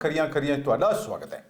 ਖਰੀਆਂ ਖਰੀਆਂ ਤੁਹਾਡਾ ਸਵਾਗਤ ਹੈ।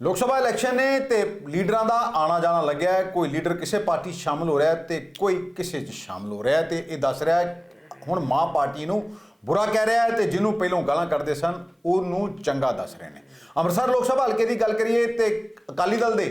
ਲੋਕ ਸਭਾ ਇਲੈਕਸ਼ਨ ਨੇ ਤੇ ਲੀਡਰਾਂ ਦਾ ਆਣਾ ਜਾਣਾ ਲੱਗਿਆ ਹੈ। ਕੋਈ ਲੀਡਰ ਕਿਸੇ ਪਾਰਟੀ 'ਚ ਸ਼ਾਮਲ ਹੋ ਰਿਹਾ ਹੈ ਤੇ ਕੋਈ ਕਿਸੇ 'ਚ ਸ਼ਾਮਲ ਹੋ ਰਿਹਾ ਹੈ ਤੇ ਇਹ ਦੱਸ ਰਿਹਾ ਹੈ, ਹੁਣ ਮਾਂ ਪਾਰਟੀ ਨੂੰ ਬੁਰਾ ਕਹਿ ਰਿਹਾ ਹੈ ਤੇ ਜਿਹਨੂੰ ਪਹਿਲੋਂ ਗਾਲਾਂ ਕੱਢਦੇ ਸਨ, ਉਹਨੂੰ ਚੰਗਾ ਦੱਸ ਰਹੇ ਨੇ। ਅੰਮ੍ਰਿਤਸਰ ਲੋਕ ਸਭਾ ਹਲਕੇ ਦੀ ਗੱਲ ਕਰੀਏ ਤੇ ਅਕਾਲੀ ਦਲ ਦੇ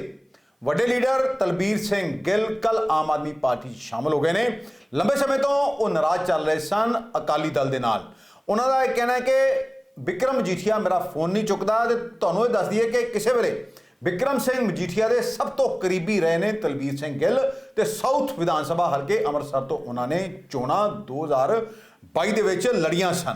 ਵੱਡੇ ਲੀਡਰ ਤਲਬੀਰ ਸਿੰਘ ਗਿੱਲ ਕੱਲ ਆਮ ਆਦਮੀ ਪਾਰਟੀ 'ਚ ਸ਼ਾਮਲ ਹੋ ਗਏ ਨੇ। ਲੰਬੇ ਸਮੇਂ ਤੋਂ ਉਹ ਨਾਰਾਜ਼ ਚੱਲ ਰਹੇ ਸਨ ਅਕਾਲੀ ਦਲ ਦੇ ਨਾਲ। ਉਹਨਾਂ ਦਾ ਇਹ ਕਹਿਣਾ ਹੈ ਕਿ ਵਿਕਰਮ ਮਜੀਠੀਆ ਮੇਰਾ ਫੋਨ ਨਹੀਂ ਚੁੱਕਦਾ ਤੇ ਤੁਹਾਨੂੰ ਇਹ ਦੱਸ ਦਈਏ ਕਿ ਕਿਸੇ ਵੇਲੇ ਵਿਕਰਮ ਸਿੰਘ ਮਜੀਠੀਆ ਦੇ ਸਭ ਤੋਂ ਕਰੀਬੀ ਰਹੇ ਨੇ ਤਲਬੀਰ ਸਿੰਘ ਗਿੱਲ ਤੇ ਸਾਊਥ ਵਿਧਾਨ ਸਭਾ ਹਲਕੇ ਅੰਮ੍ਰਿਤਸਰ ਤੋਂ ਉਹਨਾਂ ਨੇ ਚੋਣਾਂ 2022 ਦੇ ਵਿੱਚ ਲੜੀਆਂ ਸਨ।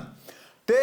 ਤੇ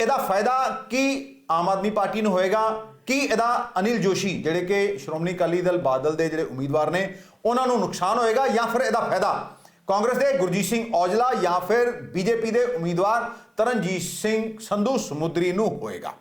ਇਹਦਾ ਫਾਇਦਾ ਕੀ ਆਮ ਆਦਮੀ ਪਾਰਟੀ ਨੂੰ ਹੋਏਗਾ? ਕੀ ਇਹਦਾ ਅਨਿਲ ਜੋਸ਼ੀ, ਜਿਹੜੇ ਕਿ ਸ਼੍ਰੋਮਣੀ ਅਕਾਲੀ ਦਲ ਬਾਦਲ ਦੇ ਜਿਹੜੇ ਉਮੀਦਵਾਰ ਨੇ, ਉਹਨਾਂ ਨੂੰ ਨੁਕਸਾਨ ਹੋਏਗਾ ਜਾਂ ਫਿਰ ਇਹਦਾ ਫਾਇਦਾ? ਕਾਂਗਰਸ ਦੇ ਗੁਰਜੀਤ ਸਿੰਘ ਔਜਲਾ ਜਾਂ ਫਿਰ ਬੀਜੇਪੀ ਦੇ ਉਮੀਦਵਾਰ ਤਰਨਜੀਤ ਸਿੰਘ ਸੰਧੂ ਸਮੁੰਦਰੀ ਨੂੰ ਹੋਏਗਾ।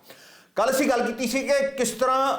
ਕੱਲ ਅਸੀਂ ਗੱਲ ਕੀਤੀ ਸੀ ਕਿ ਕਿਸ ਤਰ੍ਹਾਂ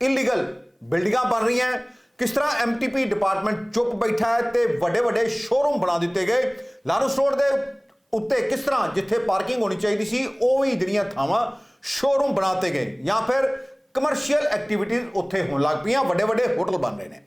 ਇਲੀਗਲ ਬਿਲਡਿੰਗਾਂ ਬਣ ਰਹੀਆਂ ਕਿਸ ਤਰ੍ਹਾਂ ਐਮਟੀਪੀ ਡਿਪਾਰਟਮੈਂਟ ਚੁੱਪ ਬੈਠਾ ਹੈ ਤੇ ਵੱਡੇ ਵੱਡੇ ਸ਼ੋਰੂਮ ਬਣਾ ਦਿੱਤੇ ਗਏ। ਲਾਰੂਸ ਰੋਡ ਦੇ ਉੱਤੇ ਕਿਸ ਤਰ੍ਹਾਂ ਜਿੱਥੇ ਪਾਰਕਿੰਗ ਹੋਣੀ ਚਾਹੀਦੀ ਸੀ, ਉਹ ਵੀ ਜਿਹੜੀਆਂ ਥਾਵਾਂ ਸ਼ੋਰੂਮ ਬਣਾਤੇ ਗਏ ਜਾਂ ਫਿਰ ਕਮਰਸ਼ੀਅਲ ਐਕਟੀਵਿਟੀਜ਼ ਉੱਥੇ ਹੋਣ ਲੱਗ ਪਈਆਂ ਵੱਡੇ ਵੱਡੇ ਹੋਟਲ ਬਣ ਰਹੇ ਨੇ।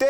ਤੇ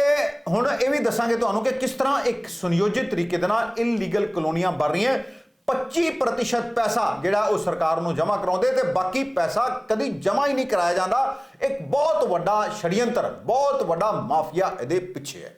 ਹੁਣ ਇਹ ਵੀ ਦੱਸਾਂਗੇ ਤੁਹਾਨੂੰ ਕਿ ਕਿਸ ਤਰ੍ਹਾਂ ਇੱਕ ਸੁਨਿਯੋਜਿਤ ਤਰੀਕੇ ਦੇ ਨਾਲ ਇਲੀਗਲ ਕਲੋਨੀਆਂ ਬਣ ਰਹੀਆਂ 25% ਪੈਸਾ ਜਿਹੜਾ ਉਹ ਸਰਕਾਰ ਨੂੰ ਜਮ੍ਹਾਂ ਕਰਾਉਂਦੇ ਤੇ ਬਾਕੀ ਪੈਸਾ ਕਦੀ ਜਮ੍ਹਾਂ ਹੀ ਨਹੀਂ ਕਰਾਇਆ ਜਾਂਦਾ। ਇੱਕ ਬਹੁਤ ਵੱਡਾ ਛੜਯੰਤਰ ਬਹੁਤ ਵੱਡਾ ਮਾਫੀਆ ਇਹਦੇ ਪਿੱਛੇ ਹੈ।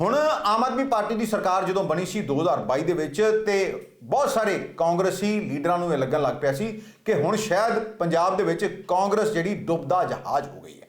ਹੁਣ ਆਮ ਆਦਮੀ ਪਾਰਟੀ ਦੀ ਸਰਕਾਰ ਜਦੋਂ ਬਣੀ ਸੀ 2022 ਦੇ ਵਿੱਚ ਤੇ ਬਹੁਤ ਸਾਰੇ ਕਾਂਗਰਸੀ ਲੀਡਰਾਂ ਨੂੰ ਇਹ ਲੱਗਣ ਲੱਗ ਪਿਆ ਸੀ ਕਿ ਹੁਣ ਸ਼ਾਇਦ ਪੰਜਾਬ ਦੇ ਵਿੱਚ ਕਾਂਗਰਸ ਜਿਹੜੀ ਡੁੱਬਦਾ ਜਹਾਜ਼ ਹੋ ਗਈ ਹੈ।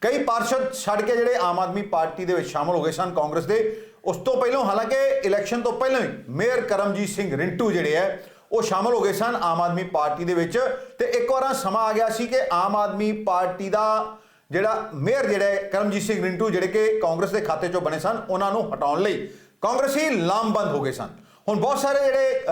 ਕਈ ਪਾਰਸ਼ਦ ਛੱਡ ਕੇ ਜਿਹੜੇ ਆਮ ਆਦਮੀ ਪਾਰਟੀ ਦੇ ਵਿੱਚ ਸ਼ਾਮਲ ਹੋ ਗਏ ਸਨ ਕਾਂਗਰਸ ਦੇ। ਉਸ ਤੋਂ ਪਹਿਲਾਂ ਹਾਲਾਂਕਿ ਇਲੈਕਸ਼ਨ ਤੋਂ ਪਹਿਲਾਂ ਹੀ ਮੇਅਰ ਕਰਮਜੀਤ ਸਿੰਘ ਰਿੰਟੂ ਜਿਹੜੇ ਹੈ ਉਹ ਸ਼ਾਮਲ ਹੋ ਗਏ ਸਨ ਆਮ ਆਦਮੀ ਪਾਰਟੀ ਦੇ ਵਿੱਚ ਤੇ ਇੱਕ ਵਾਰਾਂ ਸਮਾਂ ਆ ਗਿਆ ਸੀ ਕਿ ਆਮ ਆਦਮੀ ਪਾਰਟੀ ਦਾ ਜਿਹੜਾ ਮੇਅਰ ਜਿਹੜਾ ਹੈ, ਕਰਮਜੀਤ ਸਿੰਘ ਰਿੰਟੂ ਜਿਹੜੇ ਕਿ ਕਾਂਗਰਸ ਦੇ ਖਾਤੇ ਚੋਂ ਬਣੇ ਸਨ ਉਹਨਾਂ ਨੂੰ ਹਟਾਉਣ ਲਈ ਕਾਂਗਰਸੀ ਲਾਮਬੰਦ ਹੋ ਗਏ ਸਨ। ਹੁਣ ਬਹੁਤ ਸਾਰੇ ਜਿਹੜੇ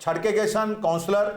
ਛੱਡ ਕੇ ਗਏ ਸਨ ਕਾਉਂਸਲਰ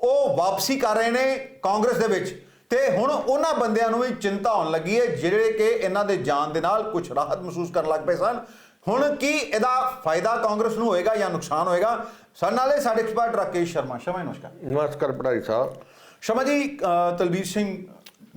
ਉਹ ਵਾਪਸੀ ਕਰ ਰਹੇ ਨੇ ਕਾਂਗਰਸ ਦੇ ਵਿੱਚ ਤੇ ਹੁਣ ਉਹਨਾਂ ਬੰਦਿਆਂ ਨੂੰ ਵੀ ਚਿੰਤਾ ਹੋਣ ਲੱਗੀ ਹੈ ਜਿਹੜੇ ਕਿ ਇਹਨਾਂ ਦੇ ਜਾਣ ਦੇ ਨਾਲ ਕੁਝ ਰਾਹਤ ਮਹਿਸੂਸ ਕਰਨ ਲੱਗ ਪਏ ਸਨ। ਹੁਣ ਕੀ ਇਹਦਾ ਫਾਇਦਾ ਕਾਂਗਰਸ ਨੂੰ ਹੋਏਗਾ ਜਾਂ ਨੁਕਸਾਨ ਹੋਏਗਾ? ਸਾਡੇ ਨਾਲੇ ਸਾਡੇ ਐਕਸਪਰਟ ਰਾਕੇਸ਼ ਸ਼ਰਮਾ। ਜੀ, ਨਮਸਕਾਰ। ਨਮਸਕਾਰ ਪੜਾਈ ਸਾਹਿਬ। ਸ਼ਰਮਾ ਜੀ ਤਲਬੀਰ ਸਿੰਘ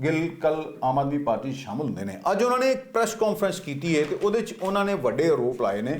ਗਿੱਲ ਕੱਲ ਆਮ ਆਦਮੀ ਪਾਰਟੀ 'ਚ ਸ਼ਾਮਲ ਹੁੰਦੇ ਨੇ। ਅੱਜ ਉਹਨਾਂ ਨੇ ਇੱਕ ਪ੍ਰੈਸ ਕਾਨਫਰੰਸ ਕੀਤੀ ਹੈ ਤੇ ਉਹਦੇ 'ਚ ਉਹਨਾਂ ਨੇ ਵੱਡੇ ਆਰੋਪ ਲਾਏ ਨੇ।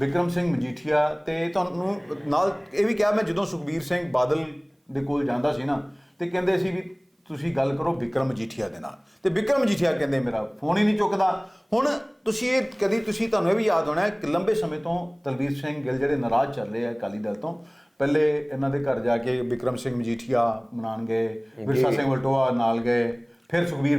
ਵਿਕਰਮ ਸਿੰਘ ਮਜੀਠੀਆ ਤੇ ਤੁਹਾਨੂੰ ਨਾਲ ਇਹ ਵੀ ਕਿਹਾ ਮੈਂ ਜਦੋਂ ਸੁਖਬੀਰ ਸਿੰਘ ਬਾਦਲ ਦੇ ਕੋਲ ਜਾਂਦਾ ਸੀ ਨਾ ਤੇ ਕਹਿੰਦੇ ਸੀ ਵੀ ਤੁਸੀਂ ਗੱਲ ਕਰੋ ਵਿਕਰਮ ਮਜੀਠੀਆ ਦੇ ਨਾਲ। ਤੇ ਵਿਕਰਮ ਮਜੀਠੀਆ ਕਹਿੰਦੇ ਮੇਰਾ ਫੋਨ ਹੀ ਨਹੀਂ ਚੁੱਕਦਾ। ਹੁਣ ਤੁਸੀਂ ਇਹ ਕਦੀ ਤੁਸੀਂ ਤੁਹਾਨੂੰ ਇਹ ਵੀ ਯਾਦ ਹੋਣਾ ਹੈ ਕਿ ਲੰਬੇ ਸਮੇਂ ਤੋਂ ਤਲਬੀਰ ਸਿੰਘ ਗਿੱਲ ਜਿਹੜੇ ਨਾਰਾਜ਼ ਚੱਲ ਰਹੇ ਆ ਅਕਾਲੀ ਦਲ ਤੋਂ ਪਹਿਲੇ ਇਹਨਾਂ ਦੇ ਘਰ ਜਾ ਕੇ ਵਿਕਰਮ ਸਿੰਘ ਮਜੀਠੀਆ ਮਨਾਉਣ ਗਏ ਵਿਰਸਾ ਸਿੰਘ ਵਲਟੋਆ ਨਾਲ ਗਏ ਫਿਰ ਸੁਖਬੀਰ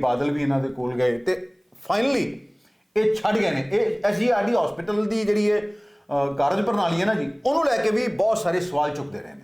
ਬਾਦਲ ਵੀ ਇਹਨਾਂ ਦੇ ਕੋਲ ਗਏ ਤੇ ਫਾਈਨਲੀ ਇਹ ਛੱਡ ਗਏ ਨੇ। ਇਹ ਐਸਜੀਆਰਡੀ ਹਸਪੀਟਲ ਦੀ ਜਿਹੜੀ ਇਹ ਕਾਰਜ ਪ੍ਰਣਾਲੀ ਹੈ ਨਾ ਜੀ ਉਹਨੂੰ ਲੈ ਕੇ ਵੀ ਬਹੁਤ ਸਾਰੇ ਸਵਾਲ ਚੁੱਕਦੇ ਰਹੇ ਨੇ।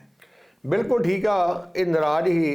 ਬਿਲਕੁਲ ਠੀਕ ਆ ਇਹ ਨਾਰਾਜ਼ ਹੀ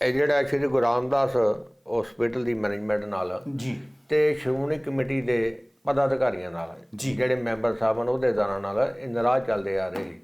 ਇਹ ਜਿਹੜਾ ਸ਼੍ਰੀ ਗੁਰੂ ਰਾਮਦਾਸ ਹਸਪੀਟਲ ਦੀ ਮੈਨੇਜਮੈਂਟ ਨਾਲ। ਜੀ। ਤੇ ਸ਼੍ਰੋਮਣੀ ਕਮੇਟੀ ਦੇ ਪਦਾਧਿਕਾਰੀਆਂ ਨਾਲ। ਜਿਹੜੇ ਮੈਂਬਰ ਸਾਹਿਬਾਨ ਉਹਦੇਦਾਰਾਂ ਨਾਲ ਇਹ ਨਾਰਾਜ਼ ਚੱਲਦੇ ਆ ਰਹੇ।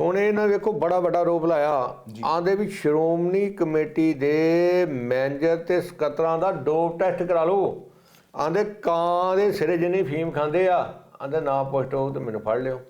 ਹੁਣ ਇਹਨਾਂ ਵੇਖੋ ਬੜਾ ਵੱਡਾ ਰੋਪ ਲਾਇਆ। ਆਂਦੇ ਵੀ ਸ਼੍ਰੋਮਣੀ ਕਮੇਟੀ ਦੇ ਮੈਨੇਜਰ ਤੇ ਸਕੱਤਰਾਂ ਦਾ ਡੋਪ ਟੈਸਟ ਕਰਾ ਲਓ। ਆਂਦੇ ਕਾਂ ਦੇ ਸਿਰੇ ਜਿੰਨੀ ਫੀਮ ਖਾਂਦੇ ਆ। ਆਂਦੇ ਨਾ ਪੁੱਛੋ ਤੇ ਮੈਨੂੰ ਫੜ ਲਿਓ।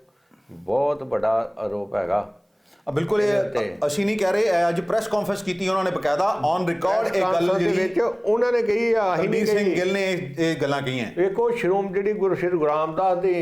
ਬਹੁਤ ਵੱਡਾ ਆਰੋਪ ਹੈਗਾ। ਬਿਲਕੁਲ ਇਹ ਅਸੀਂ ਨਹੀਂ ਕਹਿ ਰਹੇ ਅੱਜ ਪ੍ਰੈਸ ਕਾਨਫਰੰਸ ਕੀਤੀ ਉਹਨਾਂ ਨੇ ਬਕਾਇਦਾ ਔਨ ਰਿਕਾਰਡ ਇਹ ਗੱਲ ਜਿਹੜੀ ਵਿੱਚ ਉਹਨਾਂ ਨੇ ਕਹੀ ਆ ਅਸੀਂ ਨਹੀਂ ਸਿੰਘ ਕਹੀ। ਗਿੱਲ ਨੇ ਇਹ- ਗੱਲਾਂ ਕਹੀਆਂ। ਵੇਖੋ ਸ਼੍ਰੋਮ ਜਿਹੜੀ ਗੁਰੂ ਸ਼੍ਰੀ ਗੁਰੂ ਰਾਮਦਾਸ ਦੀ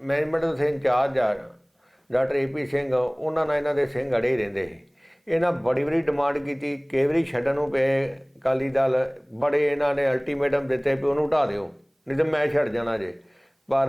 ਮੈਨੇਜਮੈਂਟ ਦੇ ਇੰਚਾਰਜ ਆ ਡਾਕਟਰ ਏਪੀ ਸਿੰਘ ਉਹਨਾਂ ਨਾਲ ਇਹਨਾਂ ਦੇ ਸਿੰਘ ਅੜੇ ਹੀ ਰਹਿੰਦੇ ਸੀ। ਇਹਨਾਂ ਬੜੀ ਬੜੀ ਡਿਮਾਂਡ ਕੀਤੀ ਕਈ ਵਾਰੀ ਛੱਡਣ ਨੂੰ ਪਏ ਅਕਾਲੀ ਦਲ ਬੜੇ ਇਹਨਾਂ ਨੇ ਅਲਟੀਮੇਟਮ ਦਿੱਤੇ ਵੀ ਉਹਨੂੰ ਹਟਾ ਦਿਓ ਨਹੀਂ ਤਾਂ ਮੈਂ ਛੱਡ ਜਾਣਾ ਜੇ। ਪਰ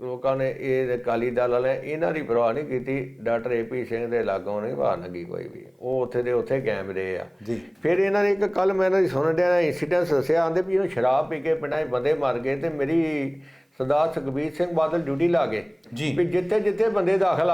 ਲੋਕਾਂ ਨੇ ਇਹ ਅਕਾਲੀ ਦਲ ਵਾਲੇ ਇਹਨਾਂ ਦੀ ਪਰਵਾਹ ਨਹੀਂ ਕੀਤੀ। ਡਾਕਟਰ ਏਪੀ ਸਿੰਘ ਦੇ ਲਾਗੋਂ ਨਹੀਂ ਬਾਹਰ ਲੱਗੀ ਕੋਈ ਵੀ। ਉਹ ਉੱਥੇ ਦੇ ਉੱਥੇ ਕਾਇਮ ਰਹੇ ਆ। ਜੀ। ਫਿਰ ਇਹਨਾਂ ਨੇ ਇੱਕ ਕੱਲ ਮੈਂ ਇਹਨਾਂ ਦੀ ਸੁਣਨ ਡਿਆ ਇਨਸੀਡੈਂਟ ਦੱਸਿਆ ਆਂਦੇ ਵੀ ਉਹ ਸ਼ਰਾਬ ਪੀ ਕੇ ਪਿੰਡਾਂ 'ਚ ਬੰਦੇ ਮਰ ਗਏ ਤੇ ਮੇਰੀ ਸਰਦਾਰ ਸੁਖਬੀਰ ਸਿੰਘ ਬਾਦਲ ਡਿਊਟੀ ਲਾ ਗਏ। ਜੀ। ਵੀ ਜਿੱਥੇ ਜਿੱਥੇ ਬੰਦੇ ਦਾਖਲ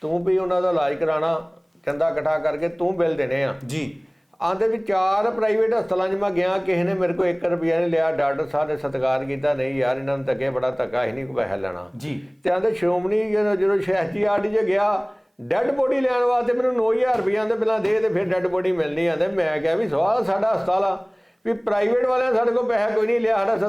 ਤੂੰ ਵੀ ਉਹਨਾਂ ਦਾ ਇਲਾਜ ਕਰਾਣਾ ਚੰਦਾ ਇਕੱਠਾ ਕਰਕੇ ਤੂੰ ਬਿੱਲ ਦੇਣੇ ਆ। ਜੀ। ਆਂਦੇ ਵੀ ਚਾਰ ਪ੍ਰਾਈਵੇਟ ਹਸਪਤਾਲਾਂ 'ਚ ਮੈਂ ਗਿਆ ਕਿਸੇ ਨੇ ਮੇਰੇ ਕੋਲ 1 ਰੁਪਿਆ ਨਹੀਂ ਲਿਆ ਡਾਕਟਰ ਸਾਹਿਬ ਨੇ ਸਤਿਕਾਰ ਕੀਤਾ ਨਹੀਂ ਯਾਰ ਇਹਨਾਂ ਨੂੰ ਧੱਕੇ ਬੜਾ ਧੱਕਾ ਹੀ ਨਹੀਂ ਕੋਈ ਪੈਸਾ ਲੈਣਾ। ਜੀ। ਤੇ ਆਂਦੇ ਸ਼੍ਰੋਮਣੀ ਜਦੋਂ ਜਦੋਂ ਸ਼ਹਿਜੀਆਰਡੀ 'ਚ ਗਿਆ ਡੈੱਡ ਬੋਡੀ ਲੈਣ ਵਾਸਤੇ ਮੈਨੂੰ 9000 ਰੁਪਈਆ ਦੇ ਪਹਿਲਾਂ ਦੇ ਤੇ ਫਿਰ ਡੈੱਡ ਬੋਡੀ ਮਿਲਣੀ ਆਂਦੇ। ਮੈਂ ਕਿਹਾ ਵੀ ਸਵਾਲ ਸਾਡਾ ਹਸਪਤਾਲ ਆ ਵੀ ਪ੍ਰਾਈਵੇਟ ਵਾਲਿਆਂ ਸਾਡੇ ਕੋਲ ਪੈਸਾ ਕੋਈ ਨਹੀਂ ਲਿਆ ਸਾਡਾ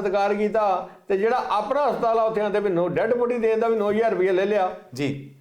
ਸਤਿਕਾਰ ਕੀਤਾ ਤੇ ਜਿਹੜਾ ਆਪਣਾ ਹਸਪਤਾਲ ਆ ਉੱਥੇ ਆਂਦੇ ਵੀ ਨੋ ਡੈੱਡ ਬੋਡੀ ਦੇਣ ਦਾ ਵੀ 9000 ਰੁਪਈਆ ਲੈ ਲਿਆ। ਜੀ।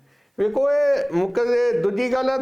ਵੇਖੋ ਇਹ ਮੁੱਕਦੇ ਦੂਜੀ ਗੱਲ ਹੈ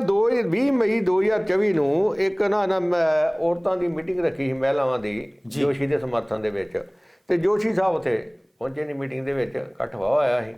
20 ਮਈ 2024 ਨੂੰ ਇੱਕ ਨਾ ਨਾ ਔਰਤਾਂ ਦੀ ਮੀਟਿੰਗ ਰੱਖੀ ਸੀ ਮਹਿਲਾਵਾਂ ਦੀ। ਜੋਸ਼ੀ ਦੇ ਸਮਰਥਨ ਦੇ ਵਿੱਚ। ਤੇ ਜੋਸ਼ੀ ਸਾਹਿਬ ਉੱਥੇ ਪਹੁੰਚੇ ਨੇ ਮੀਟਿੰਗ ਦੇ ਵਿੱਚ ਇਕੱਠ ਹੋਇਆ ਸੀ।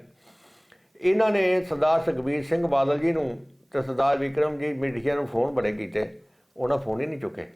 ਇਹਨਾਂ ਨੇ ਸਰਦਾਰ ਸੁਖਬੀਰ ਸਿੰਘ ਬਾਦਲ ਜੀ ਨੂੰ ਤੇ ਸਰਦਾਰ ਵਿਕਰਮ ਜੀ ਮੀਡੀਆ ਨੂੰ ਫੋਨ ਬੜੇ ਕੀਤੇ। ਉਹਨਾਂ ਫੋਨ ਹੀ ਨਹੀਂ ਚੁੱਕੇ।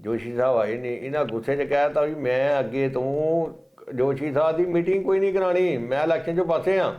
ਜੋਸ਼ੀ ਸਾਹਿਬ ਆਏ ਨੇ ਇਹਨਾਂ ਗੁੱਸੇ 'ਚ ਕਹਿਤਾ ਵੀ ਮੈਂ ਅੱਗੇ ਤੋਂ ਜੋਸ਼ੀ ਸਾਹਿਬ ਦੀ ਮੀਟਿੰਗ ਕੋਈ ਨਹੀਂ ਕਰਾਣੀ ਮੈਂ ਇਲੈਕਸ਼ਨ 'ਚੋਂ ਪਾਸੇ ਆ।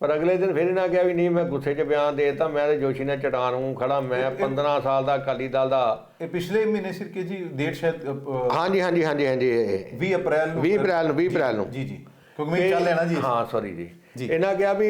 ਪਰ ਅਗਲੇ ਦਿਨ ਫਿਰ ਇਹਨਾਂ ਕਿਹਾ ਵੀ ਨਹੀਂ ਮੈਂ ਗੁੱਸੇ 'ਚ ਬਿਆਨ ਦੇਤਾ ਮੈਂ ਤੇ ਜੋਸ਼ੀ ਨਾਲ ਚਟਾਨ ਨੂੰ ਖੜਾ ਮੈਂ 15 ਸਾਲ ਦਾ ਅਕਾਲੀ ਦਲ ਦਾ ਇਹ ਪਿਛਲੇ ਮਹੀਨੇ ਸਿਰ ਕੇ ਜੀ ਡੇਟ ਸ਼ਾਇਦ ਹਾਂਜੀ ਹਾਂਜੀ ਹਾਂਜੀ ਹਾਂਜੀ ਇਹ 20 ਅਪ੍ਰੈਲ ਨੂੰ 20 ਅਪ੍ਰੈਲ ਨੂੰ 20 ਅਪ੍ਰੈਲ ਨੂੰ। ਜੀ ਜੀ। ਕਿਉਂਕਿ ਮੈਂ ਚੱਲ ਲੈਣਾ ਜੀ ਹਾਂ ਸੌਰੀ ਜੀ। ਇਹਨਾਂ ਕਿਹਾ ਵੀ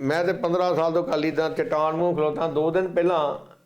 ਮੈਂ ਤੇ 15 ਸਾਲ ਤੋਂ ਅਕਾਲੀ ਦਲ ਚਟਾਨ ਮੂੰਹ ਖਲੋਤਾ ਦੋ ਦਿਨ ਪਹਿਲਾਂ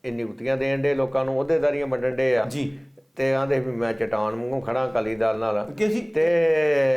ਇਹ ਨਿਯੁਕਤੀਆਂ ਦੇਣ ਦੇ ਲੋਕਾਂ ਨੂੰ ਅਹੁਦੇਦਾਰੀਆਂ ਵੰਡਣ ਦੇ ਆ। ਜੀ। ਤੇ ਆਂਦੇ ਵੀ ਮੈਂ ਚਟਾਨ ਮੂੰਹੋਂ ਖੜਾ ਅਕਾਲੀ ਦਲ ਨਾਲ। ਕਿ ਜੀ ਤੇ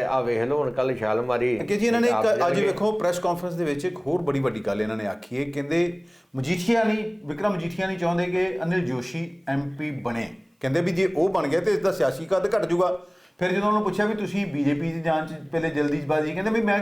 ਆ ਵੇਖ ਲਓ ਹੁਣ ਕੱਲ ਛਾਲ ਮਾਰੀ। ਕਿ ਜੀ ਇਹਨਾਂ ਨੇ ਅੱਜ ਵੇਖੋ ਪ੍ਰੈਸ ਕਾਨਫਰੰਸ ਦੇ ਵਿੱਚ ਇੱਕ ਹੋਰ ਬੜੀ ਵੱਡੀ ਗੱਲ ਇਹਨਾਂ ਨੇ ਆਖੀ ਹੈ। ਕਹਿੰਦੇ ਮਜੀਠੀਆ ਨਹੀਂ ਵਿਕਰਮ ਮਜੀਠੀਆ ਨਹੀਂ ਚਾਹੁੰਦੇ ਕਿ ਅਨਿਲ ਜੋਸ਼ੀ ਐਮਪੀ ਬਣੇ। ਕਹਿੰਦੇ ਵੀ ਜੇ ਉਹ ਬਣ ਗਿਆ ਤੇ ਇਸ ਦਾ ਸਿਆਸੀ ਕੱਦ ਘਟ ਜਾਊਗਾ। ਫਿਰ ਜਦੋਂ ਉਹਨਾਂ ਪੁੱਛਿਆ ਵੀ ਤੁਸੀਂ ਬੀਜੇਪੀ ਦੀ ਜਾਂਚ ਪਹਿਲੇ ਜਲਦੀਬਾਜ਼ੀ ਕਹਿੰਦੇ ਵੀ ਮੈਂ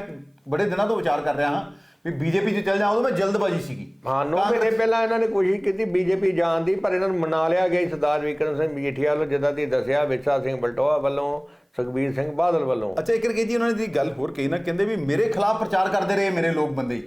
ਬੜੇ ਦਿਨਾਂ ਤੋਂ ਵਿਚਾਰ ਕਰ ਰਿਹਾ ਹਾਂ। ਵੀ ਬੀਜੇਪੀ 'ਚ ਚੱਲ ਜਾ ਉਦੋਂ ਮੈਂ ਜਲਦਬਾਜ਼ੀ ਸੀਗੀ। ਹਾਂ ਨੌ ਮਹੀਨੇ ਪਹਿਲਾਂ ਇਹਨਾਂ ਨੇ ਕੋਸ਼ਿਸ਼ ਕੀਤੀ ਬੀਜੇਪੀ ਜਾਣ ਦੀ ਪਰ ਇਹਨਾਂ ਨੂੰ ਮਨਾ ਲਿਆ ਗਿਆ ਸਰਦਾਰ ਵਿਕਰਮ ਸਿੰਘ ਮਜੀਠੀਆ ਵੱਲੋਂ ਜਿੱਦਾਂ ਦੀ ਦੱਸਿਆ ਵਿਰਸਾ ਸਿੰਘ ਬਲਟੋਆ ਵੱਲੋਂ ਸੁਖਬੀਰ ਸਿੰਘ ਬਾਦਲ ਵੱਲੋਂ। ਅੱਛਾ ਇੱਕ ਰਕੇ ਜੀ ਉਹਨਾਂ ਨੇ ਦੀ ਗੱਲ ਹੋਰ ਕਹੀ ਨਾ ਕਹਿੰਦੇ ਵੀ ਮੇਰੇ ਖਿਲਾਫ ਪ੍ਰਚਾਰ ਕਰਦੇ ਰਹੇ ਮੇਰੇ ਲੋਕ ਬੰਦੇ।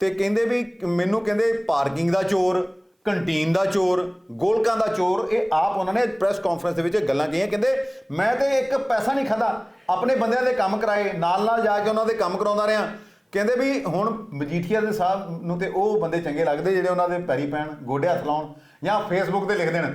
ਤੇ ਕਹਿੰਦੇ ਵੀ ਮੈਨੂੰ ਕਹਿੰਦੇ ਪਾਰਕਿੰਗ ਦਾ ਚੋਰ ਕੰਟੀਨ ਦਾ ਚੋਰ ਗੋਲਕਾਂ ਦਾ ਚੋਰ ਇਹ ਆਪ ਉਹਨਾਂ ਨੇ ਪ੍ਰੈਸ ਕਾਨਫਰੰਸ ਦੇ ਵਿੱਚ ਇਹ ਗੱਲਾਂ ਕਹੀਆਂ ਕਹਿੰਦੇ ਮੈਂ ਤੇ ਇੱਕ ਪੈਸਾ ਨਹੀਂ ਖਾਦਾ ਆਪਣੇ ਬੰਦਿਆਂ ਦੇ ਕੰਮ ਕਰਾਏ ਨਾਲ ਨਾਲ ਜਾ ਕੇ ਉਹਨਾਂ ਦੇ ਕੰਮ ਕਰਾਉਂਦਾ ਰਿਹਾ। ਕਹਿੰਦੇ ਵੀ ਹੁਣ ਮਜੀਠੀਆ ਦੇ ਸਾਹਿਬ ਨੂੰ ਤੇ ਉਹ ਬੰਦੇ ਚੰਗੇ ਲੱਗਦੇ ਜਿਹੜੇ ਉਹਨਾਂ ਦੇ ਪੈਰੀ ਪੈਣ ਗੋਡੇ ਹੱਥ ਲਾਉਣ ਜਾਂ ਫੇਸਬੁੱਕ ਤੇ ਲਿਖ ਦੇਣ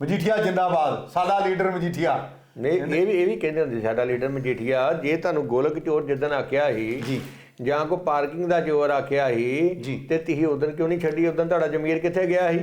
ਮਜੀਠੀਆ ਜਿੰਦਾਬਾਦ ਸਾਡਾ ਲੀਡਰ ਮਜੀਠੀਆ। ਨਹੀਂ ਇਹ ਵੀ ਇਹ ਵੀ ਕਹਿੰਦੇ ਹੁੰਦੇ ਸਾਡਾ ਲੀਡਰ ਮਜੀਠੀਆ ਜੇ ਤੁਹਾਨੂੰ ਗੋਲਕ ਚੋਰ ਜਿੱਦਣ ਆਖਿਆ ਸੀ ਜੀ। ਜਾਂ ਕੋ ਪਾਰਕਿੰਗ ਦਾ ਚੋਰ ਆਖਿਆ ਸੀ। ਤੇ ਤੁਸੀਂ ਉਦੋਂ ਕਿਉਂ ਨਹੀਂ ਛੱਡੀ ਉਦੋਂ ਤੁਹਾਡਾ ਜ਼ਮੀਰ ਕਿੱਥੇ ਗਿਆ ਸੀ?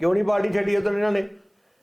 ਕਿਉਂ ਨਹੀਂ ਪਾਰਟੀ ਛੱਡੀ ਉਦੋਂ ਇਹਨਾਂ ਨੇ?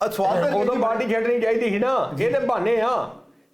ਸਵਾਲ ਤਾਂ ਉਦੋਂ ਪਾਰਟੀ ਛੱਡਣੀ ਚਾਹੀਦੀ ਸੀ ਨਾ ਇਹ ਤੇ ਬਹਾਨੇ ਆ।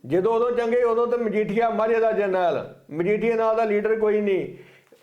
ਜਦੋਂ ਉਦੋਂ ਚੰਗੇ ਉਦੋਂ ਤੇ ਮਜੀਠੀਆ ਮਾਝੇ ਦਾ ਜਰਨੈਲ ਮਜੀਠੀਆ ਨਾਲ ਦਾ ਲੀਡਰ ਕੋਈ ਨਹੀਂ।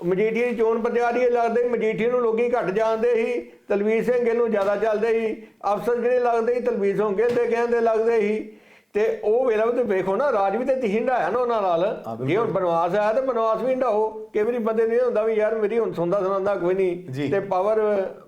ਮਜੀਠੀਆ ਦੀ ਚੋਣ ਪ੍ਰਚਾਰੀ ਲੱਗਦੇ ਮਜੀਠੀਆ ਨੂੰ ਲੋਕੀ ਘੱਟ ਜਾਣਦੇ ਸੀ ਤਲਵੀਰ ਸਿੰਘ ਗਿੱਲ ਨੂੰ ਜ਼ਿਆਦਾ ਚੱਲਦੇ ਸੀ। ਅਫਸਰ ਜਿਹੜੇ ਲੱਗਦੇ ਸੀ ਤਲਵੀਰ ਸਿੰਘ ਗਿੱਲ ਦੇ ਕਹਿੰਦੇ ਲੱਗਦੇ ਸੀ। ਤੇ ਉਹ ਵੇਲਾ ਵੀ ਤੇ ਵੇਖੋ ਨਾ ਰਾਜ ਵੀ ਤੇ ਤੁਸੀਂ ਹੰਡਾਇਆ ਨਾ ਉਹਨਾਂ ਨਾਲ। ਜੇ ਹੁਣ ਬਨਵਾਸ ਆਇਆ ਤੇ ਬਨਵਾਸ ਵੀ ਹੰਡਾਓ ਕਈ ਵਾਰੀ ਬੰਦੇ ਨਹੀਂ ਹੁੰਦਾ ਵੀ ਯਾਰ ਮੇਰੀ ਹੁਣ ਸੁਣਦਾ ਸੁਣਾਉਂਦਾ ਕੋਈ। ਨਹੀਂ। ਤੇ ਪਾਵਰ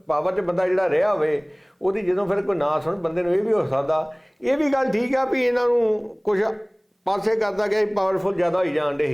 ਪਾਵਰ 'ਚ ਬੰਦਾ ਜਿਹੜਾ ਰਿਹਾ ਹੋਵੇ ਉਹਦੀ ਜਦੋਂ ਫਿਰ ਕੋਈ ਨਾ ਸੁਣ ਬੰਦੇ ਨੂੰ ਇਹ ਵੀ ਹੋ ਸਕਦਾ ਇਹ ਵੀ ਗੱਲ ਠੀਕ ਆ ਵੀ ਇਹਨਾਂ ਨੂੰ ਕੁਝ ਪਾਸੇ ਕਰਦਾ ਗਿਆ ਪਾਵਰਫੁਲ ਜ਼ਿਆਦਾ ਹੋਈ ਜਾਣ ਦੇ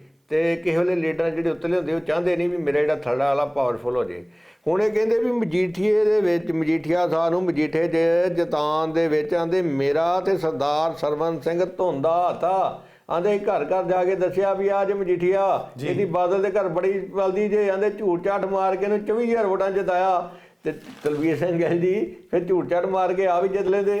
ਤੇ ਕਿਸੇ ਵੇਲੇ ਲੀਡਰ ਜਿਹੜੇ ਉੱਤਲੇ ਹੁੰਦੇ ਉਹ ਚਾਹੁੰਦੇ ਨਹੀਂ ਵੀ ਮੇਰਾ ਜਿਹੜਾ ਥੜਾ ਵਾਲਾ ਪਾਵਰਫੁਲ ਹੋ ਜੇ ਹੁਣ ਇਹ ਕਹਿੰਦੇ ਵੀ ਮਜੀਠੀਏ ਦੇ ਵਿੱਚ ਮਜੀਠੀਆ ਸਾਹਿਬ ਨੂੰ ਮਜੀਠੇ ਦੇ ਜਤਾਨ ਦੇ ਵਿੱਚ ਆਂਦੇ ਮੇਰਾ ਤੇ ਸਰਦਾਰ ਸਰਵਨ ਸਿੰਘ ਧੁੰਦਾ ਹਤਾ ਆਂਦੇ ਘਰ ਘਰ ਜਾ ਕੇ ਦੱਸਿਆ ਵੀ ਅੱਜ ਮਜੀਠੀਆ। ਇਹਦੀ ਬਾਦਲ ਦੇ ਘਰ ਬੜੀ ਬਲਦੀ ਜੇ। ਆਂਦੇ ਝੂਠ ਝਾਟ ਮਾਰ ਕੇ ਇਹਨੂੰ 24000 ਵੋਟਾਂ ਜਿਤਾਇਆ। ਤੇ ਤਲਵੀਰ ਸਿੰਘ ਗਿੱਲ ਜੀ ਫਿਰ ਝੂਠ ਝਾਟ ਮਾਰ ਕੇ ਆ ਵੀ ਜਿੱਤ ਲੈਂਦੇ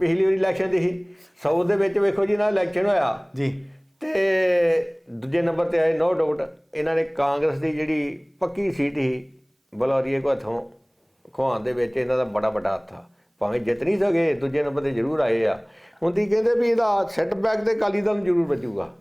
ਪਿਛਲੀ ਵਾਰੀ ਇਲੈਕਸ਼ਨ ਦੀ ਸੀ। ਸੌ ਦੇ ਵਿੱਚ ਵੇਖੋ ਜੀ ਨਾ ਇਲੈਕਸ਼ਨ ਹੋਇਆ। ਜੀ। ਤੇ ਦੂਜੇ ਨੰਬਰ ਤੇ ਆਏ ਨੋ ਡਾਊਟ ਇਹਨਾਂ ਨੇ ਕਾਂਗਰਸ ਦੀ ਜਿਹੜੀ ਪੱਕੀ ਸੀਟ ਸੀ ਬਲੌਰੀਏ ਕੋ ਹੱਥੋਂ ਖੁਆਉਣ ਦੇ ਵਿੱਚ ਇਹਨਾਂ ਦਾ ਬੜਾ ਵੱਡਾ ਹੱਥ ਆ। ਭਾਵੇਂ ਜਿੱਤ ਨਹੀਂ ਸਕੇ ਦੂਜੇ ਨੰਬਰ ਤੇ ਜ਼ਰੂਰ ਆਏ ਆ। ਹੁਣ ਦੀ ਕਹਿੰਦੇ ਵੀ ਇਹਦਾ ਸੈਟਬੈਕ ਤੇ ਕਾਲੀ ਦਲ ਨੂੰ ਜ਼ਰੂਰ ਬਚੂਗਾ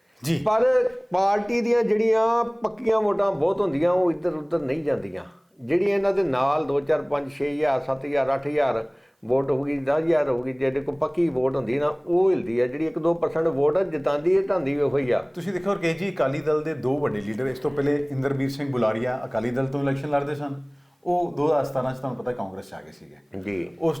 ਜੀ। ਪਰ ਪਾਰਟੀ ਦੀਆਂ ਜਿਹੜੀਆਂ ਪੱਕੀਆਂ ਵੋਟਾਂ ਬਹੁਤ ਹੁੰਦੀਆਂ ਉਹ ਇੱਧਰ ਉੱਧਰ ਨਹੀਂ ਜਾਂਦੀਆਂ। ਜਿਹੜੀਆਂ ਇਹਨਾਂ ਦੇ ਨਾਲ 2 4 5 6000 7000 8000 ਵੋਟ ਹੋਊਗੀ 10000 ਹੋਊਗੀ ਜਿਹੜੇ ਕੋ ਪੱਕੀ ਵੋਟ ਹੁੰਦੀ ਨਾ ਉਹ ਹਿਲਦੀ ਆ। ਜਿਹੜੀ 1-2% ਵੋਟ ਜਿਤਾਂਦੀ ਹੈ ਢਾਂਦੀ ਉਹੀ ਆ। ਤੁਸੀਂ ਦੇਖੋ ਜੀ ਅਕਾਲੀ ਦਲ ਦੇ ਦੋ ਵੱਡੇ ਲੀਡਰ ਇਸ ਤੋਂ ਪਹਿਲੇ ਇੰਦਰਬੀਰ ਸਿੰਘ ਬੁਲਾਰੀਆ ਅਕਾਲੀ ਦਲ ਤੋਂ ਇਲੈਕਸ਼ਨ ਲੜਦੇ ਸਨ। ਉਹ 2017 ਚ ਤੁਹਾਨੂੰ ਪਤਾ ਕਾਂਗਰਸ ਚ ਆ ਗਏ ਸੀਗੇ। ਜੀ। ਉਸ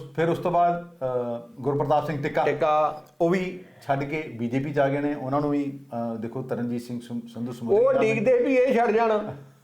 ਫਿਰ ਉਸ ਤੋਂ ਬਾਅਦ ਗੁਰਪ੍ਰਤਾਪ ਸਿੰਘ ਟਿੱਕਾ ਟਿੱਕਾ। ਉਹ ਵੀ ਛੱਡ ਕੇ ਬੀਜੇਪੀ ਚ ਆ ਗਏ ਨੇ। ਉਹਨਾਂ ਨੂੰ ਵੀ ਦੇਖੋ ਤਰਨਜੀਤ ਸਿੰਘ ਸੰਧੂ ਸੰਧੂ ਉਹ ਡੀਕਦੇ ਵੀ ਇਹ ਛੱਡ ਜਾਣ।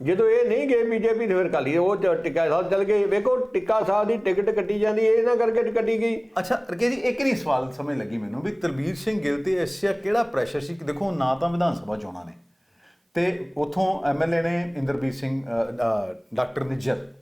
ਜਦੋਂ ਇਹ ਨਹੀਂ ਗਏ ਬੀਜੇਪੀ ਦੇ ਫਿਰ ਕਾਲੀ ਉਹ ਚ- ਟਿੱਕਾ ਸਾਹਿਬ ਚਲ ਗਏ। ਵੇਖੋ ਟਿੱਕਾ ਸਾਹਿਬ ਦੀ ਟਿਕਟ ਕੱਟੀ ਜਾਂਦੀ ਇਹ ਨਾ ਕਰਕੇ ਕੱਟੀ ਗਈ। ਅੱਛਾ ਰਕੇਸ਼ ਜੀ ਇੱਕ ਨਹੀਂ ਸਵਾਲ ਸਮਝ ਲੱਗੀ ਮੈਨੂੰ ਵੀ ਤਰਬੀਰ ਸਿੰਘ ਗਿੱਲ ਤੇ ਐਸਿਆ ਕਿਹੜਾ ਪ੍ਰੈਸ਼ਰ ਸੀ? ਕਿ ਦੇਖੋ ਨਾ ਤਾਂ ਵਿਧਾਨ ਸਭਾ ਚੋਣਾਂ ਨੇ ਤੇ ਉਥੋਂ ਐਮਐਲਏ ਨੇ ਇੰਦਰਬੀਰ ਸਿੰਘ ਅ, ਅ, ਡਾਕਟਰ ਨਿੱਜਰ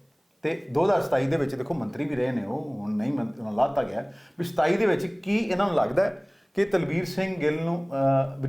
ਤੇ 2027 ਦੇ ਵਿੱਚ ਦੇਖੋ ਮੰਤਰੀ ਵੀ ਰਹੇ ਨੇ ਉਹ ਹੁਣ ਨਹੀਂ ਮੰਤ- ਉਹਨਾਂ ਲਾਤਾ ਗਿਆ। ਵੀ 27 ਦੇ ਵਿੱਚ ਕੀ ਇਹਨਾਂ ਨੂੰ ਲੱਗਦਾ ਹੈ? ਕਿ ਤਲਬੀਰ ਸਿੰਘ ਗਿੱਲ ਨੂੰ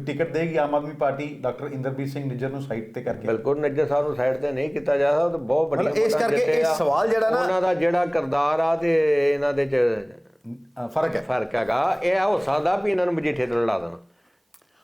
ਟਿਕਟ ਦੇਗੀ ਆਮ ਆਦਮੀ ਪਾਰਟੀ ਡਾਕਟਰ ਇੰਦਰਬੀਰ ਸਿੰਘ ਨਿੱਜਰ ਨੂੰ ਸਾਈਡ ਤੇ ਕਰਕੇ? ਬਿਲਕੁਲ ਨੱਜਰ ਸਾਹਿਬ ਨੂੰ ਸਾਈਡ ਤੇ ਨਹੀਂ ਕੀਤਾ ਜਾ ਸਕਦਾ ਉਹ ਤਾਂ ਬਹੁਤ ਮਤਲਬ ਇਸ ਕਰਕੇ ਇਹ। ਸਵਾਲ ਜਿਹੜਾ ਨਾ- ਉਹਨਾਂ ਦਾ ਜਿਹੜਾ ਕਿਰਦਾਰ ਆ ਤੇ ਇਹਨਾਂ ਦੇ ਚ ਫ਼ਰਕ ਹੈ। ਫ਼ਰਕ ਹੈਗਾ। ਇਹ ਹੋ ਸਕਦਾ ਵੀ ਇਹਨਾਂ ਨੂੰ ਮਜੀਠੇ ਤੋਂ ਲੜਾ ਦੇਣ।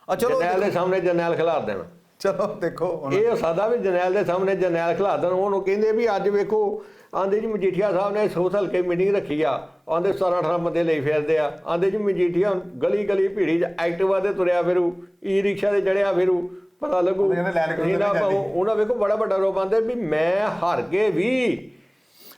ਆ ਚਲੋ ਜਰਨੈਲ ਦੇ ਸਾਹਮਣੇ ਜਰਨੈਲ ਖਿਲਾ ਦੇਣ। ਚਲੋ ਦੇਖੋ ਇਹ ਹੋ ਸਕਦਾ ਵੀ ਜਰਨੈਲ ਦੇ ਸਾਹਮਣੇ ਜਰਨੈਲ ਖਿਲਾ ਦੇਣ। ਉਹਨੂੰ ਕਹਿੰਦੇ ਵੀ ਅੱਜ ਵੇਖੋ ਆਂਦੇ ਜੀ ਮਜੀਠੀਆ ਸਾਹਿਬ ਨੇ ਸੋਥ ਹਲਕੇ ਮੀਟਿੰਗ ਰੱਖੀ ਆ। ਆਂਦੇ 17 18 ਬੰਦੇ ਲਈ ਫਿਰਦੇ ਆ। ਆਂਦੇ ਜੀ ਮਜੀਠੀਆ ਗਲੀ ਗਲੀ ਭੀੜੀ ਚ ਐਕਟਿਵਾ ਤੇ ਤੁਰਿਆ ਫਿਰੂ ਈ ਰਿਕਸ਼ਾ ਤੇ ਚੜਿਆ ਫਿਰੂ ਪਤਾ ਲੱਗੂ ਜਾਂਦੀ। ਉਹਨਾਂ ਵੇਖੋ ਬੜਾ ਵੱਡਾ ਰੋਪ ਆਂਦੇ ਵੀ ਮੈਂ ਹਾਰ ਕੇ ਵੀ।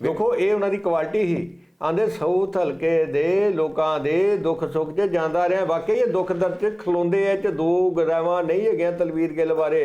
ਵੇਖੋ ਇਹ ਉਹਨਾਂ ਦੀ ਕੁਆਲਿਟੀ ਹੀ ਆਂਦੇ ਸਾਊਥ ਹਲਕੇ ਦੇ ਲੋਕਾਂ ਦੇ ਦੁੱਖ ਸੁੱਖ 'ਚ ਜਾਂਦਾ ਰਿਹਾ। ਵਾਕਈ ਇਹ ਦੁੱਖ ਦਰਦ 'ਚ ਖਲੋਂਦੇ ਐ ਚ ਦੋ ਗਰਾਵਾਂ ਨਹੀਂ ਹੈਗੀਆਂ ਤਲਵੀਰ ਗਿੱਲ ਬਾਰੇ।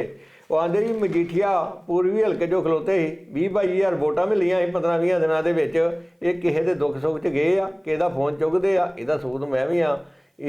ਉਹ ਆਂਦੇ ਜੀ ਮਜੀਠੀਆ ਪੂਰਬੀ ਹਲਕੇ ਜੋ ਖਲੋਤੇ ਸੀ। 20 22 ਹਜ਼ਾਰ ਵੋਟਾਂ ਮਿਲੀਆਂ ਸੀ 15 20 ਦਿਨਾਂ ਦੇ ਵਿੱਚ। ਇਹ ਕਿਸੇ ਦੇ ਦੁੱਖ ਸੁੱਖ 'ਚ ਗਏ ਆ ਕਿਸੇ ਦਾ ਫੋਨ ਚੁੱਕਦੇ ਆ ਇਹਦਾ ਸੂਤ ਮੈਂ ਵੀ ਆ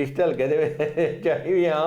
ਇਸ ਹਲਕੇ ਦੇ ਵਿੱਚ ਚਾਹੀ ਵੀ ਆ।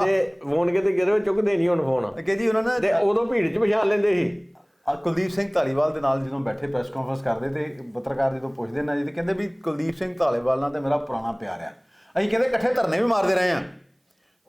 ਤੇ ਫੋਨ ਕਿਤੇ ਕਿਤੇ ਚੁੱਕਦੇ ਨਹੀਂ ਹੁਣ ਫੋਨ? ਕਿ ਜੀ ਉਹਨਾਂ ਨੇ ਤੇ ਉਦੋਂ ਭੀੜ 'ਚ ਪਛਾਣ ਲੈਂਦੇ ਸੀ। ਆ ਕੁਲਦੀਪ ਸਿੰਘ ਧਾਲੀਵਾਲ ਦੇ ਨਾਲ ਜਦੋਂ ਬੈਠੇ ਪ੍ਰੈਸ ਕਾਨਫਰੰਸ ਕਰਦੇ ਤੇ ਪੱਤਰਕਾਰ ਜਦੋਂ ਪੁੱਛਦੇ ਨਾ ਜੀ ਤੇ ਕਹਿੰਦੇ ਵੀ ਕੁਲਦੀਪ ਸਿੰਘ ਧਾਲੀਵਾਲ ਨਾਲ ਤੇ ਮੇਰਾ ਪੁਰਾਣਾ ਪਿਆਰ ਆ। ਅਸੀਂ ਕਹਿੰਦੇ ਇਕੱਠੇ ਧਰਨੇ ਵੀ ਮਾਰਦੇ ਰਹੇ ਆ।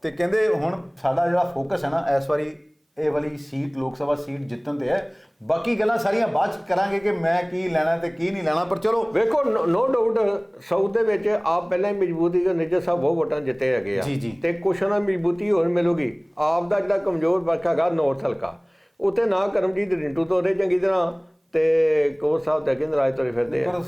ਤੇ ਕਹਿੰਦੇ ਹੁਣ ਸਾਡਾ ਜਿਹੜਾ ਫੋਕਸ ਹੈ ਨਾ ਇਸ ਵਾਰੀ ਇਹ ਵਾਲੀ ਸੀਟ ਲੋਕ ਸਭਾ ਸੀਟ ਜਿੱਤਣ ਤੇ ਹੈ। ਬਾਕੀ ਗੱਲਾਂ ਸਾਰੀਆਂ ਬਾਅਦ ਚ ਕਰਾਂਗੇ ਕਿ ਮੈਂ ਕੀ ਲੈਣਾ ਤੇ ਕੀ ਨਹੀਂ ਲੈਣਾ ਪਰ ਚਲੋ। ਵੇਖੋ ਨੋ ਡਾਊਟ ਸਾਊਥ ਦੇ ਵਿੱਚ ਆਪ ਪਹਿਲਾਂ ਹੀ ਮਜ਼ਬੂਤੀ ਦੇ ਨਿੱਜਰ ਸਾਹਿਬ ਬਹੁਤ ਵੋਟਾਂ ਜਿੱਤੇ ਹੈਗੇ ਆ। ਜੀ, ਜੀ। ਤੇ ਕੁਛ ਨੂੰ ਮਜ਼ਬੂਤੀ ਹੋਰ ਮਿਲੂਗੀ। ਆਪ ਦਾ ਜਿਹੜਾ ਕਮਜ਼ੋਰ ਪੱਖ ਹੈਗਾ ਨਾਰਥ ਹਲਕਾ। ਉੱਥੇ ਨਾ ਕਰਮਜੀਤ ਰਿੰਟੂ ਤੋਰੇ ਚੰਗੀ ਤਰ੍ਹਾਂ। ਤੇ ਕੋਰ ਸਾਹਿਬ ਤੇ ਕਿੰਦ ਰਾਜ ਤੋਰੇ ਫਿਰਦੇ ਆ। ਪਰ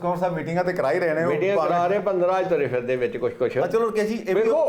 ਕੌਣ ਸਾਹਿਬ ਮੀਟਿੰਗਾਂ ਤੇ ਕਰਾ ਹੀ ਰਹੇ ਨੇ ਭਾਵੇਂ- ਕਰਾ ਰਹੇ 15 ਰਾਜ ਤੋਰੇ ਫਿਰਦੇ ਵਿੱਚ ਕੁਛ ਕੁਛ। ਹਾਂ, ਚਲੋ ਕਿ ਜੀ ਵੇਖੋ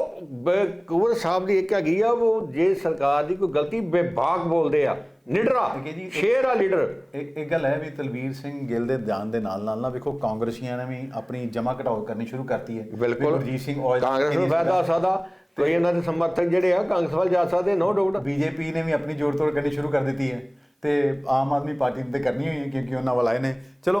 ਕੋਰ ਸਾਹਿਬ ਦੀ ਇੱਕ ਹੈਗੀ ਆ ਉਹ ਜੇ ਸਰਕਾਰ ਦੀ ਕੋਈ ਗਲਤੀ ਬੇਬਾਕ ਬੋਲਦੇ ਆ ਨਿਡਰਾ। ਸ਼ੇਰ ਆ ਲੀਡਰ। ਇੱਕ ਗੱਲ ਹੈ ਵੀ ਤਲਵੀਰ ਸਿੰਘ ਗਿੱਲ ਦੇ ਜਾਣ ਦੇ ਨਾਲ ਨਾਲ ਨਾ ਵੇਖੋ ਕਾਂਗਰਸੀਆਂ ਨੇ ਵੀ ਆਪਣੀ ਜਮਾ ਘਟਾਓ ਕਰਨੀ ਸ਼ੁਰੂ ਕਰਤੀ ਹੈ। ਬਿਲਕੁਲ। ਗੁਰਜੀਤ ਸਿੰਘ ਔਜਲਾ ਕਾਂਗਰਸ ਨੂੰ ਫਾਇਦਾ ਸਕਦਾ ਕੋਈ ਇਹਨਾਂ ਦੇ ਸਮਰਥਕ ਜਿਹੜੇ ਆ ਕਾਂਗਰਸ ਵੱਲ ਜਾ ਸਕਦੇ ਨੋ ਡਾਊਟ ਬੀਜੇਪੀ ਨੇ ਵੀ ਆਪਣੀ ਜੋੜ ਤੋੜ ਕਰਨੀ ਸ਼ੁਰੂ ਕਰ ਦਿੱਤੀ ਹੈ। ਤੇ ਆਮ ਆਦਮੀ ਪਾਰਟੀ ਤੇ ਕਰਨੀ ਹੋਈ ਹੈ ਕਿਉਂਕਿ ਉਹਨਾਂ ਵੱਲ ਆਏ ਨੇ। ਚਲੋ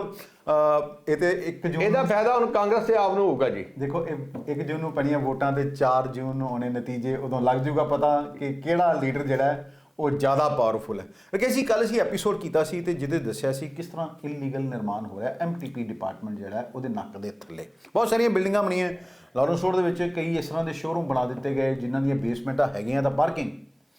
ਅਹ, ਇਹ ਤੇ 1 ਜੂਨ ਇਹਦਾ ਫਾਇਦਾ ਹੁਣ ਕਾਂਗਰਸ ਤੇ ਆਪ ਨੂੰ ਹੋਊਗਾ ਜੀ। ਦੇਖੋ ਇਹ 1 ਜੂਨ ਨੂੰ ਪਣੀਆਂ ਵੋਟਾਂ ਤੇ 4 ਜੂਨ ਨੂੰ ਆਉਣੇ ਨਤੀਜੇ ਉਦੋਂ ਲੱਗ ਜਾਊਗਾ ਪਤਾ ਕਿ ਕਿਹੜਾ ਲੀਡਰ ਜਿਹੜਾ ਹੈ ਉਹ ਜ਼ਿਆਦਾ ਪਾਵਰਫੁਲ ਹੈ। ਕਿਉਂਕਿ ਅਸੀਂ ਕੱਲ ਅਸੀਂ ਐਪੀਸੋਡ ਕੀਤਾ ਸੀ ਤੇ ਜਿਹਦੇ ਦੱਸਿਆ ਸੀ ਕਿਸ ਤਰ੍ਹਾਂ ਇਲੀਗਲ ਨਿਰਮਾਣ ਹੋ ਰਿਹਾ ਐਮਟੀਪੀ ਡਿਪਾਰਟਮੈਂਟ ਜਿਹੜਾ ਹੈ ਉਹਦੇ ਨੱਕ ਦੇ ਥੱਲੇ। ਬਹੁਤ ਸਾਰੀਆਂ ਬਿਲਡਿੰਗਾਂ ਬਣੀਆਂ ਲਾਰੈਂਸ ਰੋਡ ਦੇ ਵਿੱਚ ਕਈ ਇਸ ਤਰ੍ਹਾਂ ਦੇ ਸ਼ੋਰੂਮ ਬਣਾ ਦਿੱਤੇ ਗਏ ਜਿਨ੍ਹਾਂ ਦੀਆਂ ਬੇਸਮੈਂਟਾਂ ਹੈਗੀਆਂ ਤਾਂ ਪਾਰਕਿੰਗ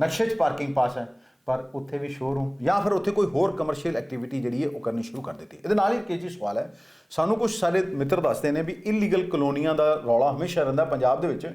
ਨਕਸ਼ੇ 'ਚ ਪਾਰਕਿੰਗ ਪਾਸ ਹੈ। ਪਰ ਉੱਥੇ ਵੀ ਸ਼ੋਰੂਮ ਜਾਂ ਫਿਰ ਉੱਥੇ ਕੋਈ ਹੋਰ ਕਮਰਸ਼ੀਅਲ ਐਕਟੀਵਿਟੀ ਜਿਹੜੀ ਹੈ ਉਹ ਕਰਨੀ ਸ਼ੁਰੂ ਕਰ ਦਿੱਤੀ। ਇਹਦੇ ਨਾਲ ਹੀ ਕੇਜੀ ਸਵਾਲ ਹੈ, ਸਾਨੂੰ ਕੁਝ ਸਾਰੇ ਮਿੱਤਰ ਦੱਸਦੇ ਨੇ ਵੀ ਇਲੀਗਲ ਕਲੋਨੀਆਂ ਦਾ ਰੌਲਾ ਹਮੇਸ਼ਾ ਰਹਿੰਦਾ ਪੰਜਾਬ ਦੇ ਵਿੱਚ।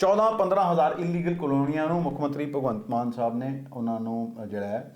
14 15000 ਇਲੀਗਲ ਕਲੋਨੀਆਂ ਨੂੰ ਮੁੱਖ ਮੰਤਰੀ ਭਗਵੰਤ ਮਾਨ ਸਾਹਿਬ ਨੇ ਉਹਨਾਂ ਨੂੰ ਜਿਹੜਾ ਹੈ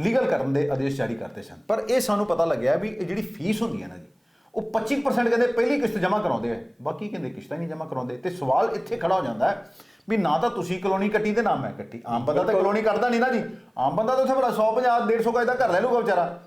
ਲੀਗਲ ਕਰਨ ਦੇ ਆਦੇਸ਼ ਜਾਰੀ ਕਰਤੇ ਸਨ। ਪਰ ਇਹ ਸਾਨੂੰ ਪਤਾ ਲੱਗਿਆ ਵੀ ਇਹ ਜਿਹੜੀ ਫੀਸ ਹੁੰਦੀ ਹੈ ਨਾ ਜੀ, ਉਹ 25% ਕਹਿੰਦੇ ਪਹਿਲੀ ਕਿਸ਼ਤ ਜਮ੍ਹਾਂ ਕਰਾਉਂਦੇ ਆ। ਬਾਕੀ ਕਹਿੰਦੇ ਕਿਸ਼ਤਾਂ ਹੀ ਨਹੀਂ ਜਮ੍ਹਾਂ ਕਰਾਉਂਦੇ। ਤੇ ਸਵਾਲ ਇੱਥੇ ਖੜਾ ਹੋ ਜਾਂਦਾ ਹੈ ਵੀ ਨਾ ਤਾਂ ਤੁਸੀਂ ਕਲੋਨੀ ਕੱਟੀ ਤੇ ਨਾ ਮੈਂ ਕੱਟੀ। ਆਮ ਬੰਦਾ ਤਾਂ ਕਲੋਨੀ ਕੱਟਦਾ ਨਹੀਂ ਨਾ ਜੀ। ਆਮ ਬੰਦਾ ਤਾਂ ਉੱਥੇ ਬੜਾ 150 150 ਗਜ ਦਾ ਘਰ ਲੈ ਲੂਗਾ ਵਿਚਾਰਾ।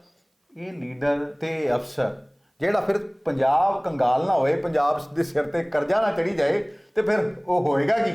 ਇਹ ਲੀਡਰ ਤੇ ਅਫਸਰ ਜਿਹੜਾ ਫਿਰ ਪੰਜਾਬ ਕੰਗਾਲ ਨਾ ਹੋਏ ਪੰਜਾਬ ਦੇ ਸਿਰ ਤੇ ਕਰਜ਼ਾ ਨਾ ਚੜੀ ਜਾਏ ਤੇ ਫਿਰ ਉਹ ਹੋਏਗਾ ਕੀ?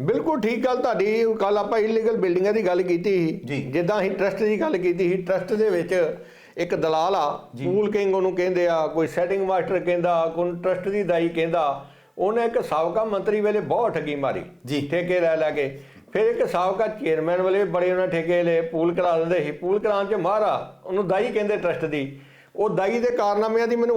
ਬਿਲਕੁਲ ਠੀਕ ਗੱਲ ਤੁਹਾਡੀ। ਕੱਲ ਆਪਾਂ ਇਲੀਗਲ ਬਿਲਡਿੰਗਾਂ ਦੀ ਗੱਲ ਕੀਤੀ। ਸੀ। ਜਿੱਦਾਂ ਅਸੀਂ ਟਰਸਟ ਦੀ ਗੱਲ ਕੀਤੀ ਸੀ ਟਰਸਟ ਦੇ ਵਿੱਚ ਇੱਕ ਦਲਾਲ ਆ ਪੂਲ ਕਿੰਗ ਉਹਨੂੰ ਕਹਿੰਦੇ ਆ ਕੋਈ ਸੈਟਿੰਗ ਮਾਸਟਰ ਕਹਿੰਦਾ ਕੋਈ ਟਰਸਟ ਦੀ ਦਾਈ ਕਹਿੰਦਾ। ਉਹਨੇ ਇੱਕ ਸਾਬਕਾ ਮੰਤਰੀ ਵੇਲੇ ਬਹੁਤ ਠੱਗੀ ਮਾਰੀ ਜੀ। ਠੇਕੇ ਲੈ ਲੈ ਕੇ। ਫਿਰ ਇੱਕ ਸਾਬਕਾ ਚੇਅਰਮੈਨ ਵੇਲੇ ਬੜੇ ਉਹਨਾਂ ਠੇਕੇ ਲਏ ਪੂਲ ਕਰਾ ਦਿੰਦੇ ਸੀ। ਪੂਲ ਕਰਾਉਣ ਚ ਮਾਰਾ ਉਹਨੂੰ ਦਾਈ ਕਹਿੰਦੇ ਟਰਸਟ ਦੀ। ਉਹ ਦਾਈ ਦੇ ਕਾਰਨਾਮਿਆਂ ਦੀ ਮੈਨੂੰ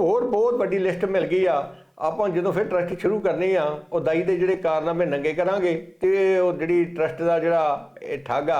ਹੋਰ ਬਹੁਤ ਵੱਡੀ ਲਿਸਟ ਮਿਲ ਗਈ ਆ। ਆਪਾਂ ਜਦੋਂ ਫਿਰ ਟਰਸਟ ਸ਼ੁਰੂ ਕਰਨੀ ਆ ਉਹ ਦਾਈ ਦੇ ਜਿਹੜੇ ਕਾਰਨਾਮੇ ਨੰਗੇ ਕਰਾਂਗੇ ਤੇ ਉਹ ਜਿਹੜੀ ਟਰਸਟ ਦਾ ਜਿਹੜਾ ਇਹ ਠੱਗ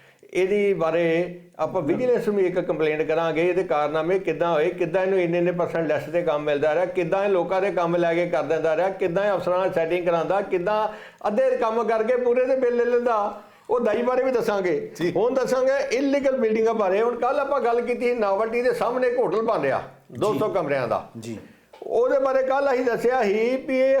ਇਹਦੀ ਬਾਰੇ ਆਪਾਂ ਵਿਜੀਲੈਂਸ ਨੂੰ ਇੱਕ ਕੰਪਲੇਂਟ ਕਰਾਂਗੇ ਇਹਦੇ ਕਾਰਨਾਮੇ ਕਿੱਦਾਂ ਹੋਏ ਕਿੱਦਾਂ ਇਹਨੂੰ ਇੰਨੇ ਇੰਨੇ ਪਰਸੈਂਟ ਲੈਸ ਤੇ ਕੰਮ ਮਿਲਦਾ ਰਿਹਾ ਕਿੱਦਾਂ ਇਹ ਲੋਕਾਂ ਦੇ ਕੰਮ ਲੈ ਕੇ ਕਰ ਦਿੰਦਾ ਰਿਹਾ ਕਿੱਦਾਂ ਇਹ ਅਫਸਰਾਂ ਨਾਲ ਸੈਟਿੰਗ ਕਰਾਉਂਦਾ ਕਿੱਦਾਂ ਅੱਧੇ ਕੰਮ ਕਰਕੇ ਪੂਰੇ ਦੇ ਬਿੱਲ ਲੈ ਲੈਂਦਾ। ਉਹ ਦਾਈ ਬਾਰੇ ਵੀ ਦੱਸਾਂਗੇ। ਹੁਣ ਦੱਸਾਂਗੇ ਇਲੀਗਲ ਬਿਲਡਿੰਗਾਂ ਬਾਰੇ। ਹੁਣ ਕੱਲ ਆਪਾਂ ਗੱਲ ਕੀਤੀ ਨਾਵਲਟੀ ਦੇ ਸਾਹਮਣੇ ਇੱਕ ਹੋਟਲ ਬਣ ਰਿਹਾ 200 ਕਮਰਿਆਂ ਦਾ। ਜੀ। ਉਹਦੇ ਬਾਰੇ ਕੱਲ ਅਸੀਂ ਦੱਸਿਆ ਸੀ ਵੀ ਇਹ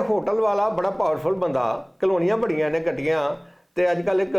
ਹੋਟਲ ਵਾਲਾ ਬੜਾ ਪਾਵਰਫੁਲ ਬੰਦਾ ਕਲੋਨੀਆਂ ਬੜੀਆਂ ਨੇ ਕੱਟੀਆਂ ਤੇ ਅੱਜ ਕੱਲ ਇੱਕ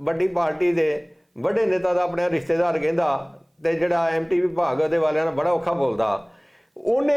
ਵੱਡੀ ਪਾਰਟੀ ਦੇ ਵੱਡੇ ਨੇਤਾ ਦਾ ਆਪਣੇ ਰਿਸ਼ਤੇਦਾਰ ਕਹਿੰਦਾ ਤੇ ਜਿਹੜਾ ਐਮਟੀਵੀ ਵਿਭਾਗ ਉਹਦੇ ਵਾਲਿਆਂ ਨਾਲ ਬੜਾ ਔਖਾ ਬੋਲਦਾ। ਉਹਨੇ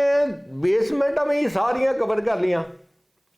ਬੇਸਮੈਂਟਾਂ ਵੀ ਸਾਰੀਆਂ ਕਵਰ ਕਰ ਲੀਆਂ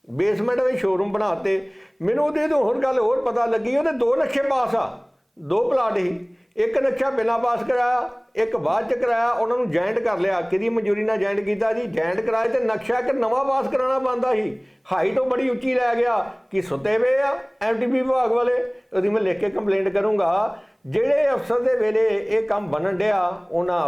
ਬੇਸਮੈਂਟ ਵਿੱਚ ਸ਼ੋਰੂਮ ਬਣਾਤੇ। ਮੈਨੂੰ ਉਹਦੇ ਤੋਂ ਹੋਰ ਗੱਲ ਹੋਰ ਪਤਾ ਲੱਗੀ, ਉਹਦੇ ਦੋ ਨਕਸ਼ੇ ਪਾਸ ਆ। ਦੋ ਪਲਾਟ ਹੀ ਇੱਕ ਨਕਸ਼ਾ ਬਿਨਾਂ ਪਾਸ ਕਰਾਇਆ, ਇੱਕ ਬਾਅਦ ਚ ਕਰਾਇਆ, ਉਹਨਾਂ ਨੂੰ ਜੁਆਇੰਟ ਕਰ ਲਿਆ। ਕਿਹਦੀ ਮਨਜ਼ੂਰੀ ਨਾਲ ਜੁਆਇੰਟ ਕੀਤਾ ਜੀ? ਜੁਆਇੰਟ ਕਰਾਇਆ ਤੇ ਨਕਸ਼ਾ ਇੱਕ ਨਵਾਂ ਪਾਸ ਕਰਾਉਣਾ ਬੰਦਾ ਸੀ। ਹਾਈਟ ਉਹ ਬੜੀ ਉੱਚੀ ਲੈ ਗਿਆ। ਕਿ ਸੁੱਤੇ ਵੇ ਆ ਐਮਟੀਪੀ ਵਿਭਾਗ ਵਾਲੇ? ਉਹਦੀ ਮੈਂ ਲਿਖ ਕੇ ਕੰਪਲੇਂਟ ਕਰੂੰਗਾ। ਜਿਹੜੇ ਅਫਸਰ ਦੇ ਵੇਲੇ ਇਹ ਕੰਮ ਬਣਨ ਡਿਆ, ਉਹਨਾਂ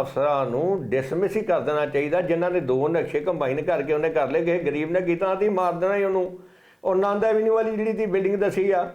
ਅਫਸਰਾਂ ਨੂੰ ਡਿਸਮਿਸ ਹੀ ਕਰ ਦੇਣਾ ਚਾਹੀਦਾ। ਜਿਨ੍ਹਾਂ ਨੇ ਦੋ ਨਕਸ਼ੇ ਕੰਬਾਈਨ ਕਰਕੇ ਉਹਨੇ ਕਰ ਲਏ। ਗਏ ਗਰੀਬ ਨੇ ਕੀਤਾ ਤੇ ਮਾਰ ਦੇਣਾ ਹੀ ਉਹਨੂੰ। ਉਹ ਨੰਦ ਐਵਨਿਊ ਵਾਲੀ ਜਿਹੜੀ ਦੀ ਬਿਲਡਿੰਗ ਦੱਸੀ ਆ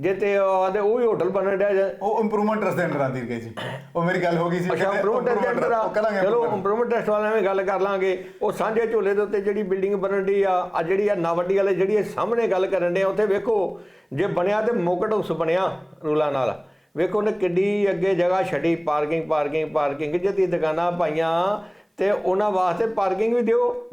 ਜੇ ਤੇ ਉਹ ਆਂਹਦੇ ਉਹ ਵੀ ਹੋਟਲ ਬਣਨ ਡਿਆ ਜਾਂ- ਉਹ ਇੰਪਰੂਵਮੈਂਟ ਟਰਸਟ ਦੇ ਅੰਡਰ ਆਂਦੀ ਗਈ ਸੀ। ਉਹ ਮੇਰੀ ਗੱਲ ਹੋ ਗਈ ਸੀ ਅੱਛਾ ਇੰਪਰੂਵਮੈਂਟ ਟੈਸਟ ਉਹ ਕਰਾਂਗੇ ਚਲੋ। ਇੰਪਰੂਵਮੈਂਟ ਟੈਸਟ ਵਾਲਿਆਂ ਨਾਲ ਗੱਲ ਕਰ ਲਾਂਗੇ। ਉਹ ਸਾਂਝੇ ਝੋਲੇ ਦੇ ਉੱਤੇ ਜਿਹੜੀ ਬਿਲਡਿੰਗ ਬਣਨ ਦੀ ਆ ਆ ਜਿਹੜੀ ਆ ਨਾਵੱਡੀ ਵਾਲੇ ਜਿਹੜੀ ਇਹ ਸਾਹਮਣੇ ਗੱਲ ਕਰਨ ਦੇ ਉੱਥੇ ਵੇਖੋ ਜੇ ਬਣਿਆ ਤੇ ਮੋਕਟ ਹਾਊਸ ਬਣਿਆ ਰੂਲਾਂ ਨਾਲ। ਵੇਖੋ ਨੇ ਕਿੱਡੀ ਅੱਗੇ ਜਗ੍ਹਾ ਛੱਡੀ ਪਾਰਕਿੰਗ ਪਾਰਕਿੰਗ ਪਾਰਕਿੰਗ ਜੇ ਤੀ ਦੁਕਾਨਾਂ ਪਾਈਆਂ ਤੇ ਉਹਨਾਂ ਵਾਸਤੇ ਪਾਰਕਿੰਗ ਵੀ ਦਿਓ।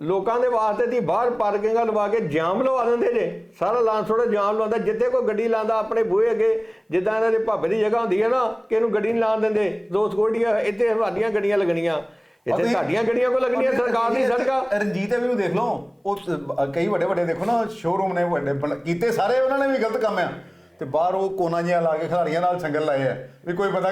ਲੋਕਾਂ ਦੇ ਵਾਸਤੇ ਦੀ ਬਾਹਰ ਪਾਰਕਿੰਗਾਂ ਲਵਾ ਕੇ ਜਾਮ ਲਵਾ ਦਿੰਦੇ ਜੇ। ਸਾਰਾ ਲਾਂਸੋੜਾ ਜਾਮ ਲਵਾਉਂਦਾ ਜਿੱਥੇ ਕੋਈ ਗੱਡੀ ਲਾਉਂਦਾ ਆਪਣੇ ਬੂਹੇ ਅੱਗੇ ਜਿੱਦਾਂ ਇਹਨਾਂ ਦੇ ਭਾਬੇ ਦੀ ਜਗ੍ਹਾ ਹੁੰਦੀ ਹੈ ਨਾ ਕਿ ਇਹਨੂੰ ਗੱਡੀ ਨਹੀਂ ਲਾਉਣ ਦਿੰਦੇ। ਦੋ ਸਕੋਟੀਆਂ ਇੱਥੇ ਸਾਡੀਆਂ ਗੱਡੀਆਂ ਲੱਗਣੀਆਂ। ਇੱਥੇ ਸਾਡੀਆਂ ਗੱਡੀਆਂ ਕੋ ਲੱਗਣੀਆਂ ਸਰਕਾਰ ਦੀ ਸੜਕਾਂ। ਰਣਜੀਤ ਵੀ ਦੇਖ ਲਓ। ਉਹ ਕਈ ਵੱਡੇ ਵੱਡੇ ਦੇਖੋ ਨਾ ਸ਼ੋਰੂਮ ਨੇ ਵੱਡੇ ਕੀਤੇ ਸਾਰੇ ਉਹਨਾਂ ਨੇ ਵੀ ਗਲਤ ਕੰਮ ਆ। ਤੇ ਬਾਹਰ ਉਹ ਕੋਨਾ ਜਿਹੀਆਂ ਲਾ ਕੇ ਖਿਡਾਰੀਆਂ ਨਾਲ ਸੰਗਲ ਲਾਏ ਆ। ਵੀ ਕੋਈ ਬੰਦਾ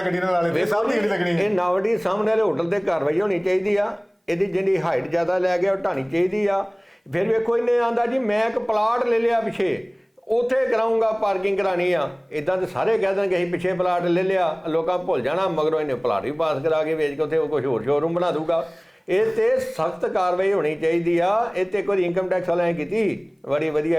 ਗੱਡੀ ਨਾਲ ਲਾ ਲੇ ਤੇ ਸਭ ਦੀ ਗੱਡੀ ਲੱਗਣੀ ਇਹ ਹੈ ਨਾਵੜੀ ਸਾਹਮਣੇ ਵਾਲੇ ਹੋਟਲ ਤੇ ਕਾਰਵਾਈ ਹੋਣੀ ਚਾਹੀਦੀ ਆ। ਇਹਦੀ ਜਿਹੜੀ ਹਾਈਟ ਜ਼ਿਆਦਾ ਲੈ ਗਿਆ ਉਹ ਢਾਣੀ ਚਾਹੀਦੀ ਆ। ਫਿਰ ਵੇਖੋ ਇਹਨੇ ਆਂਦਾ ਜੀ ਮੈਂ ਇੱਕ ਪਲਾਟ ਲੈ ਲਿਆ ਪਿਛੇ। ਉਥੇ ਕਰਾਉਂਗਾ ਪਾਰਕਿੰਗ ਕਰਾਣੀ ਆ। ਇਦਾਂ ਤੇ ਸਾਰੇ ਕਹਿ ਦੇਣਗੇ ਅਸੀਂ ਪਿਛੇ ਪਲਾਟ ਲੈ ਲਿਆ। ਲੋਕਾਂ ਭੁੱਲ ਜਾਣਾ ਮਗਰੋਂ ਇਹਨੇ ਪਲਾਟ ਵੀ ਪਾਸ ਕਰਾ ਕੇ ਵੇਚ ਕੇ ਉਥੇ ਕੁਝ ਹੋਰ ਸ਼ੋਰੂਮ ਬਣਾ ਦੂਗਾ ਇਹ ਤੇ ਸਖਤ ਕਾਰਵਾਈ ਹੋਣੀ ਚਾਹੀਦੀ ਆ। ਇਹ ਤੇ ਕੋਈ ਇਨਕਮ ਟੈਕਸ ਵਾਲਿਆਂ ਕੀਤੀ। ਬੜੀ ਵਧੀਆ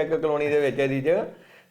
ਇੱਕ ਕਲੋਨੀ ਦੇ ਵਿੱਚ ਇਹਦੀ ਚ।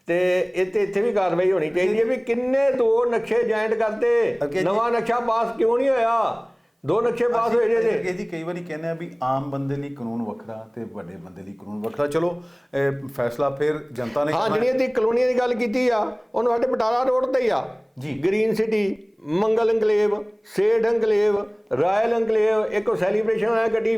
ਤੇ ਇੱਥੇ ਇੱਥੇ ਵੀ ਕਾਰਵਾਈ ਹੋਣੀ ਚਾਹੀਦੀ ਹੈ ਵੀ ਕਿੰਨੇ ਦੋ ਨਕਸ਼ੇ ਜੁਆਇੰਟ ਅੱਗੇ ਕਰਤੇ ਨਵਾਂ ਨਕਸ਼ਾ ਪਾਸ ਕਿਉਂ ਨਹੀਂ ਹੋਇਆ? ਦੋ ਨਕਸ਼ੇ ਪਾਸ ਹੋਏ ਜੇ ਇਹ ਜੀ ਕਈ ਵਾਰੀ ਕਹਿੰਦੇ ਆ ਵੀ ਆਮ ਬੰਦੇ ਲਈ ਕਾਨੂੰਨ ਵੱਖਰਾ ਤੇ ਵੱਡੇ ਬੰਦੇ ਲਈ ਕਾਨੂੰਨ ਵੱਖਰਾ। ਚਲੋ ਇਹ ਫੈਸਲਾ ਫਿਰ ਜਨਤਾ ਨੇ ਹਾਂ। ਜਿਹੜੀਆਂ ਦੀ ਕਲੋਨੀਆਂ ਦੀ ਗੱਲ ਕੀਤੀ ਆ ਉਹਨੂੰ ਸਾਡੇ ਬਟਾਲਾ ਰੋਡ ਤੇ ਹੀ ਆ। ਜੀ। Green city Mangal enclave Seth enclave royal enclave ਇੱਕ ਸੈਲੀਬ੍ਰੇਸ਼ਨ ਹੋਇਆ ਗੱਡੀ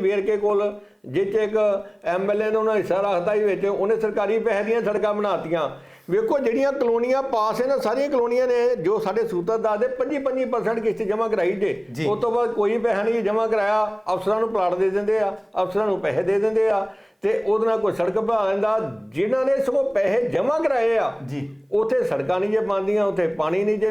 ਵੇਰਕੇ ਕੋਲ ਜਿੱਚ ਇੱਕ ਐਮਐਲਏ ਨੇ ਉਹਨਾਂ ਹਿੱਸਾ ਰੱਖਦਾ ਹੀ ਵਿੱਚ। ਉਹਨੇ ਸਰਕਾਰੀ ਪੈਸੇ ਦੀਆਂ ਸੜਕਾਂ ਬਣਾਤੀਆਂ। ਵੇਖੋ ਜਿਹੜੀਆਂ ਕਲੋਨੀਆਂ ਪਾਸ ਹੈ ਨਾ ਸਾਰੀਆਂ ਕਲੋਨੀਆਂ ਨੇ ਜੋ ਸਾਡੇ ਸੂਤਰਦਾਰ ਦੇ 25 25% ਕਿਸ਼ਤ ਜਮ੍ਹਾਂ ਕਰਾਈ ਜੀ। ਉਸ ਤੋਂ ਬਾਅਦ ਕੋਈ ਪੈਸਾ ਨਹੀਂ ਜਮ੍ਹਾਂ ਕਰਾਇਆ ਅਫਸਰਾਂ ਨੂੰ ਪਲਾਟ ਦੇ ਦਿੰਦੇ ਆ ਅਫਸਰਾਂ ਨੂੰ ਪੈਸੇ ਦੇ ਦਿੰਦੇ ਆ ਤੇ ਉਹਦੇ ਨਾਲ ਕੋਈ ਸੜਕ ਬਣਾ ਲੈਂਦਾ ਜਿਨ੍ਹਾਂ ਨੇ ਸਗੋਂ ਪੈਸੇ ਜਮ੍ਹਾਂ ਕਰਾਏ ਆ ਜੀ। ਉਥੇ ਸੜਕਾਂ ਨਹੀਂ ਜੇ ਬਣਦੀਆਂ ਉਥੇ ਪਾਣੀ ਨਹੀਂ ਜੇ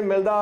ਮਿਲਦਾ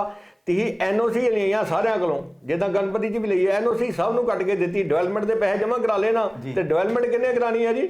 ਤੀ ਐਨਓਸੀ ਲਈਆਂ ਸਾਰਿਆਂ ਕੋਲੋਂ ਜਿੱਦਾਂ ਗਣਪਤੀ ਜੀ ਵੀ ਲਈ ਐਨਓਸੀ ਸਭ ਨੂੰ ਕੱਟ ਕੇ ਦਿੱਤੀ ਡਿਵੈਲਪਮੈਂਟ ਦੇ ਪੈਸੇ ਜਮ੍ਹਾਂ ਕਰਾ ਲੈਣਾ। ਤੇ ਡਿਵੈਲਪਮੈਂਟ ਕਿੰਨੇ ਕਰਾਣੀ ਹੈ ਜੀ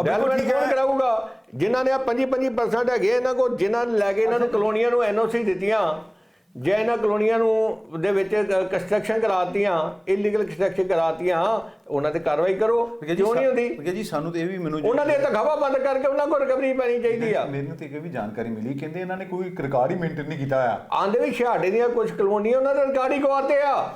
ਅਬ ਬਿਲਕੁਲ ਠੀਕ ਹੈ? ਕਰਾਊਗਾ? ਜਿਨ੍ਹਾਂ ਨੇ 25-25% ਹੈਗੇ ਇਹਨਾਂ ਕੋਲ ਜਿਨ੍ਹਾਂ ਨੇ ਲੈ ਕੇ ਇਹਨਾਂ ਨੂੰ ਕਲੋਨੀਆਂ ਨੂੰ ਐਨਓਸੀ ਦਿੱਤੀਆਂ ਜੇ ਇਹਨਾਂ ਕਲੋਨੀਆਂ ਨੂੰ ਦੇ ਵਿੱਚ ਕੰਸਟਰਕਸ਼ਨ ਕਰਾਤੀਆਂ ਇਲੀਗਲ ਕੰਸਟਰਕਸ਼ਨ ਕਰਾਤੀਆਂ ਉਹਨਾਂ ਤੇ ਕਾਰਵਾਈ ਕਰੋ। ਕਿਉਂ ਨਹੀਂ ਹੁੰਦੀ? ਕਿ ਜੀ ਸਾਨੂੰ ਤੇ ਇਹ ਵੀ ਮੈਨੂੰ ਉਹਨਾਂ ਦੇ ਤਖਾਵਾ ਬੰਦ ਕਰਕੇ ਉਹਨਾਂ ਕੋਲ ਰਿਕਵਰੀ ਪੈਣੀ ਚਾਹੀਦੀ ਆ। ਮੈਨੂੰ ਤੇ ਇਹ ਵੀ ਜਾਣਕਾਰੀ ਮਿਲੀ ਕਹਿੰਦੇ ਇਹਨਾਂ ਨੇ ਕੋਈ ਰਿਕਾਰਡ ਹੀ ਮੇਨਟੇਨ ਨਹੀਂ ਕੀਤਾ ਹੋਇਆ। ਆਂਦੇ ਵੀ ਛਾੜੇ ਦੀਆਂ ਕੁਝ ਕਲੋਨੀਆਂ ਉਹਨਾਂ ਦੇ ਰਿਕਾਰਡ ਹੀ ਗਵਾਤੇ ਆ।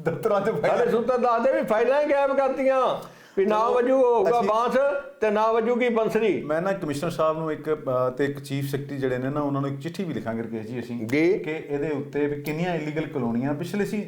ਦਫ਼ਤਰਾਂ ਬੈਠੇ- ਸਾਡੇ ਸੂਤਰ ਦੱਸਦੇ ਵੀ ਫਾਈਲਾਂ ਗਾਇਬ ਕਰਤੀਆਂ। ਵੀ ਨਾ ਵਜੂ ਹੋਊਗਾ ਅਸੀਂ- ਬਾਂਸ ਤੇ ਨਾ ਵਜੂਗੀ ਬੰਸਰੀ। ਮੈਂ ਨਾ ਕਮਿਸ਼ਨਰ ਸਾਹਿਬ ਨੂੰ ਇੱਕ ਅ, ਤੇ ਇੱਕ ਚੀਫ ਸੈਕਟਰੀ ਜਿਹੜੇ ਨੇ ਨਾ ਉਹਨਾਂ ਨੂੰ ਇੱਕ ਚਿੱਠੀ ਵੀ ਲਿਖਾਂਗੇ ਰਕੇਸ਼ ਜੀ ਅਸੀਂ ਜੀ। ਕਿ ਇਹਦੇ ਉੱਤੇ ਵੀ ਕਿੰਨੀਆਂ ਇਲੀਗਲ ਕਲੋਨੀਆਂ ਪਿਛਲੇ ਸੀ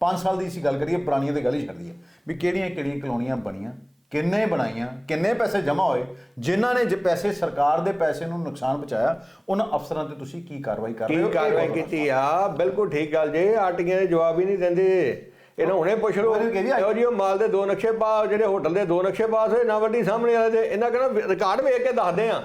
5 ਸਾਲ ਦੀ ਸੀ ਗੱਲ ਕਰੀਏ ਪੁਰਾਣੀਆਂ ਤੇ ਗੱਲ ਹੀ ਛੱਡ ਦਈਏ ਵੀ ਕਿਹੜੀਆਂ ਕਿਹੜੀਆਂ ਕਲੋਨੀਆਂ ਬਣੀਆਂ ਕਿੰਨੇ ਬਣਾਈਆਂ ਕਿੰਨੇ ਪੈਸੇ ਜਮ੍ਹਾਂ ਹੋਏ ਜਿਨ੍ਹਾਂ ਨੇ ਜੇ ਪੈਸੇ ਸਰਕਾਰ ਦੇ ਪੈਸੇ ਨੂੰ ਨੁਕਸਾਨ ਪਹੁੰਚਾਇਆ ਉਹਨਾਂ ਅਫਸਰਾਂ ਤੇ ਤੁਸੀਂ ਕੀ ਕਾਰਵਾਈ ਕਰ ਰਹੇ ਹੋ? ਕੀ ਇਹ ਕਾਰਵਾਈ ਬਹੁਤ ਕੀਤੀ ਆ? ਬਿਲਕੁਲ ਠੀਕ ਗੱਲ ਜੇ ਆਰਟੀਆਂ ਦੇ ਜਵਾਬ ਹੀ ਨਹੀਂ ਦਿੰਦੇ। ਇਹਨਾਂ ਹੁਣੇ ਪੁੱਛ ਲਓ। ਇਹੋ ਜਿਹੇ ਮਾਲ ਦੇ ਦੋ ਨਕਸ਼ੇ ਪਾ ਜਿਹੜੇ ਹੋਟਲ ਦੇ ਦੋ ਨਕਸ਼ੇ ਪਾਸ ਹੋਏ ਨਾ ਵੱਡੀ ਸਾਹਮਣੇ ਵਾਲੇ ਦੇ। ਇਹਨਾਂ ਕਹਿੰਦਾ ਰਿਕਾਰਡ ਵੇਖ ਕੇ ਦੱਸਦੇ ਆ।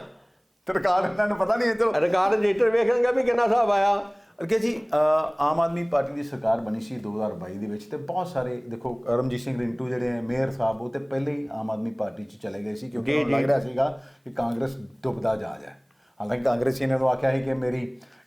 ਤੇ ਰਿਕਾਰਡ ਇਹਨਾਂ ਨੂੰ ਪਤਾ ਨਹੀਂ ਚਲੋ ਰਿਕਾਰਡ ਰਜਿਸਟਰ ਵੇਖਣਗੇ ਵੀ ਕਿੰਨਾ ਹਿਸਾਬ ਆਇਆ। ਅਰਕੇ ਜੀ ਆਮ ਆਦਮੀ ਪਾਰਟੀ ਦੀ ਸਰਕਾਰ ਬਣੀ ਸੀ 2022 ਦੇ ਵਿੱਚ ਤੇ ਬਹੁਤ ਸਾਰੇ ਦੇਖੋ ਰਮਜੀਤ ਸਿੰਘ ਰਿੰਟੂ ਜਿਹੜੇ ਹੈ ਮੇਅਰ ਸਾਹਿਬ ਉਹ ਤੇ ਪਹਿਲੇ ਹੀ ਆਮ ਆਦਮੀ ਪਾਰਟੀ 'ਚ ਚਲੇ ਗਏ ਸੀ ਕਿਉਂਕਿ ਉਹਨਾਂ ਲੱਗ। ਰਿਹਾ ਸੀਗਾ ਕਿ ਕਾਂਗਰਸ ਡੁੱਬਦਾ ਜਾ ਰਿਹਾ ਹਾਲਾਂਕਿ ਕਾਂਗਰਸੀ ਨੇ ਤਾਂ ਆਖਿਆ ਸੀ ਕਿ ਮੇਰੀ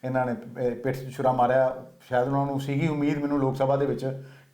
ਇਹਨਾਂ ਨੇ ਪਿੱਠ 'ਚ ਛੁਰਾ ਮਾਰਿਆ। ਸ਼ਾਇਦ ਉਹਨਾਂ ਨੂੰ ਸੀਗੀ ਉਮੀਦ ਮੈਨੂੰ ਲੋਕ ਸਭਾ ਦੇ ਵਿੱਚ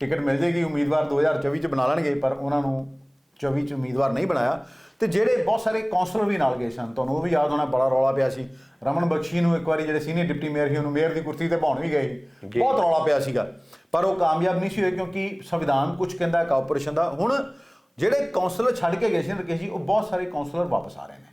ਟਿਕਟ ਮਿਲ ਜੇਗੀ ਉਮੀਦਵਾਰ 2024 'ਚ ਬਣਾ ਲੈਣਗੇ ਪਰ ਉਹਨਾਂ ਨੂੰ 24 ਚ ਉਮੀਦਵਾਰ ਨਹੀਂ ਬਣਾਇਆ। ਤੇ ਜਿਹੜੇ ਬਹੁਤ ਸਾਰੇ ਕੌਂਸਲਰ ਵੀ ਨਾਲ ਗਏ ਸਨ ਤੁਹਾਨੂੰ ਉਹ ਵੀ ਯਾਦ ਹੋਣਾ ਬੜਾ ਰੌਲਾ ਪਿਆ ਸੀ। ਰਮਨ ਬਖਸ਼ੀ ਨੂੰ ਇੱਕ ਵਾਰੀ ਜਿਹੜੇ ਸੀਨੀਅਰ ਡਿਪਟੀ ਮੇਅਰ ਸੀ ਉਹਨੂੰ ਮੇਅਰ ਦੀ ਕੁਰਸੀ ਤੇ ਪਾਉਣ ਵੀ ਗਏ। ਬਹੁਤ ਰੌਲਾ ਪਿਆ ਸੀਗਾ। ਪਰ ਉਹ ਕਾਮਯਾਬ ਨਹੀਂ ਸੀ ਹੋਏ ਕਿਉਂਕਿ ਸੰਵਿਧਾਨ ਕੁਝ ਕਹਿੰਦਾ ਹੈ ਕਾਰਪੋਰੇਸ਼ਨ ਦਾ। ਹੁਣ ਜਿਹੜੇ ਕੌਂਸਲਰ ਛੱਡ ਕੇ ਗਏ ਸੀ ਰਕੇਸ਼ ਜੀ ਉਹ ਬਹੁਤ ਸਾਰੇ ਕੌਂਸਲਰ ਵਾਪਸ ਆ ਰਹੇ ਨੇ।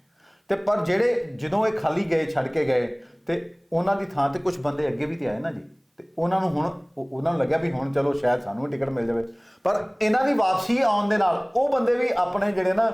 ਤੇ ਪਰ ਜਿਹੜੇ ਜਦੋਂ ਇਹ ਖਾਲੀ ਗਏ ਛੱਡ ਕੇ ਗਏ ਤੇ ਉਹਨਾਂ ਦੀ ਥਾਂ ਤੇ ਕੁਝ ਬੰਦੇ ਅੱਗੇ ਵੀ ਤੇ ਆਏ ਨਾ ਜੀ। ਤੇ ਉਹਨਾਂ ਨੂੰ ਹੁਣ ਉਹ- ਉਹਨਾਂ ਨੂੰ ਲੱਗਿਆ ਵੀ ਹੁਣ ਚਲੋ ਸ਼ਾਇਦ ਸਾਨੂੰ ਵੀ ਟਿਕਟ ਮਿਲ ਜਾਵੇ ਪਰ ਇਹਨਾਂ ਦੀ ਵਾਪਸੀ ਆਉਣ ਦੇ ਨਾਲ ਉਹ ਬੰਦੇ ਵੀ ਆਪਣੇ ਜਿਹੜੇ ਨਾ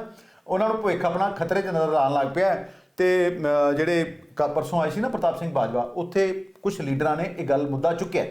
ਉਹਨਾਂ ਨੂੰ ਭਵਿੱਖ ਆਪਣਾ ਖਤਰੇ 'ਚ ਨਜ਼ਰ ਆਉਣ ਲੱਗ ਪਿਆ ਹੈ। ਤੇ ਅਮ, ਜਿਹੜੇ ਕ- ਪਰਸੋਂ ਆਏ ਸੀ ਨਾ ਪ੍ਰਤਾਪ ਸਿੰਘ ਬਾਜਵਾ ਉੱਥੇ ਕੁਝ ਲੀਡਰਾਂ ਨੇ ਇਹ ਗੱਲ ਮੁੱਦਾ ਚੁੱਕਿਆ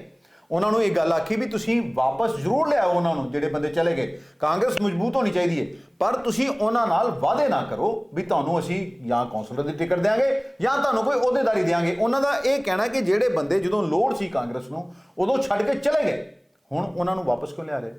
ਉਹਨਾਂ ਨੂੰ ਇਹ ਗੱਲ ਆਖੀ ਵੀ ਤੁਸੀਂ ਵਾਪਸ ਜ਼ਰੂਰ ਲਿਆਓ ਉਹਨਾਂ ਨੂੰ, ਜਿਹੜੇ ਬੰਦੇ ਚਲੇ ਗਏ। ਕਾਂਗਰਸ ਮਜ਼ਬੂਤ ਹੋਣੀ ਚਾਹੀਦੀ ਹੈ। ਪਰ ਤੁਸੀਂ ਉਹਨਾਂ ਨਾਲ ਵਾਅਦੇ ਨਾ ਕਰੋ ਵੀ ਤੁਹਾਨੂੰ ਅਸੀਂ ਜਾਂ ਕੌਂਸਲਰ ਦੀ ਟਿਕਟ ਦੇਵਾਂਗੇ ਜਾਂ ਤੁਹਾਨੂੰ ਕੋਈ ਅਹੁਦੇਦਾਰੀ ਦੇਵਾਂਗੇ ਉਹਨਾਂ ਦਾ ਇਹ ਕਹਿਣਾ ਕਿ ਜਿਹੜੇ ਬੰਦੇ ਜਦੋਂ ਲੋੜ ਸੀ ਕਾਂਗਰਸ ਨੂੰ, ਉਦੋਂ ਛੱਡ ਕੇ ਚਲੇ ਗਏ। ਹੁਣ ਉਹਨਾਂ ਨੂੰ ਵਾਪਸ ਕਿਉਂ ਲਿਆ ਰਹੇ?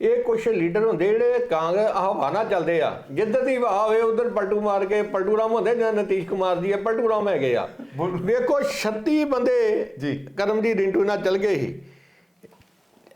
ਇਹ ਕੁਝ ਲੀਡਰ ਹੁੰਦੇ ਜਿਹੜੇ ਕਾਂਗਰਸ ਹਵਾ ਨਾਲ ਚੱਲਦੇ ਆ। ਜਿੱਧਰ ਦੀ ਹਵਾ ਹੋਵੇ ਉਧਰ ਪਲਟੂ ਮਾਰ ਕੇ ਪਲਟੂ ਰਾਮ ਹੁੰਦੇ ਜਾਂ ਨਤੀਸ਼ ਕੁਮਾਰ ਦੀ ਆ ਪਲਟੂ ਰਾਮ ਹੈਗੇ ਆ। ਵੇਖੋ 36 ਬੰਦੇ ਜੀ। ਕਰਮਜੀਤ ਰਿੰਟੂ ਨਾਲ ਚੱਲ ਗਏ ਸੀ।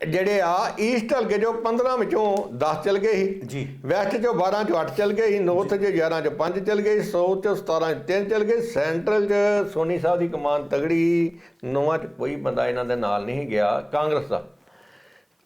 ਜਿਹੜੇ ਆ ਈਸਟ ਹਲਕੇ ਚੋਂ 15 ਵਿੱਚੋਂ 10 ਚੱਲ ਗਏ ਸੀ। ਜੀ। ਵੈਸਟ ਚੋਂ 12 ਚੋਂ 8 ਚੱਲ ਗਏ ਸੀ। ਨਾਰਥ ਚ 11 ਚੋਂ 5 ਚੱਲ ਗਏ ਸਾਊਥ ਚ 17 ਚ 3 ਚੱਲ ਗਏ ਸੈਂਟਰਲ ਚ ਸੋਨੀ ਸਾਹਿਬ ਦੀ ਕਮਾਨ ਤਗੜੀ ਨੌਵਾਂ ਚ ਕੋਈ ਬੰਦਾ ਇਹਨਾਂ ਦੇ ਨਾਲ ਨਹੀਂ ਗਿਆ ਕਾਂਗਰਸ ਦਾ।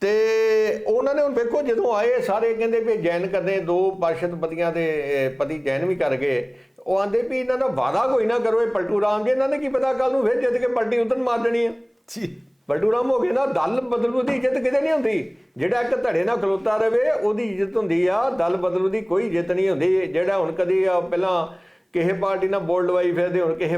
ਤੇ ਉਹਨਾਂ ਨੇ ਹੁਣ ਵੇਖੋ ਜਦੋਂ ਆਏ ਸਾਰੇ ਕਹਿੰਦੇ ਵੀ ਜੈਨ ਕਰਦੇ ਦੋ ਪਾਰਸ਼ਦਪਤੀਆਂ ਦੇ ਪਤੀ ਜੈਨ ਵੀ ਕਰ ਗਏ। ਉਹ ਆਂਦੇ ਵੀ ਇਹਨਾਂ ਦਾ ਵਾਦਾ ਕੋਈ ਨਾ ਕਰੋ ਇਹ ਪਲਟੂ ਰਾਮ ਜੀ ਇਹਨਾਂ ਨੇ ਕੀ ਪਤਾ ਕੱਲ ਨੂੰ ਫਿਰ ਜਿੱਤ ਕੇ ਪਲਟੀ ਉਧਰ ਮਾਰ ਦੇਣੀ ਹੈ ਜੀ। ਪਲਟੂ ਰਾਮ ਹੋ ਗਏ ਨਾ ਦਲ ਬਦਲੂ ਦੀ ਇੱਜ਼ਤ ਕਿਤੇ ਨਹੀਂ ਹੁੰਦੀ। ਜਿਹੜਾ ਇੱਕ ਧੜੇ ਨਾਲ ਖਲੋਤਾ ਰਵੇ ਉਹਦੀ ਇੱਜ਼ਤ ਹੁੰਦੀ ਆ। ਦਲ ਬਦਲੂ ਦੀ ਕੋਈ ਇੱਜ਼ਤ ਨਹੀਂ ਹੁੰਦੀ। ਜਿਹੜਾ ਹੁਣ ਕਦੀ ਪਹਿਲਾਂ ਕਿਸੇ ਪਾਰਟੀ ਨਾਲ ਬੋਲ ਲਵਾਈ ਫਿਰਦੇ ਹੁਣ ਕਿਸੇ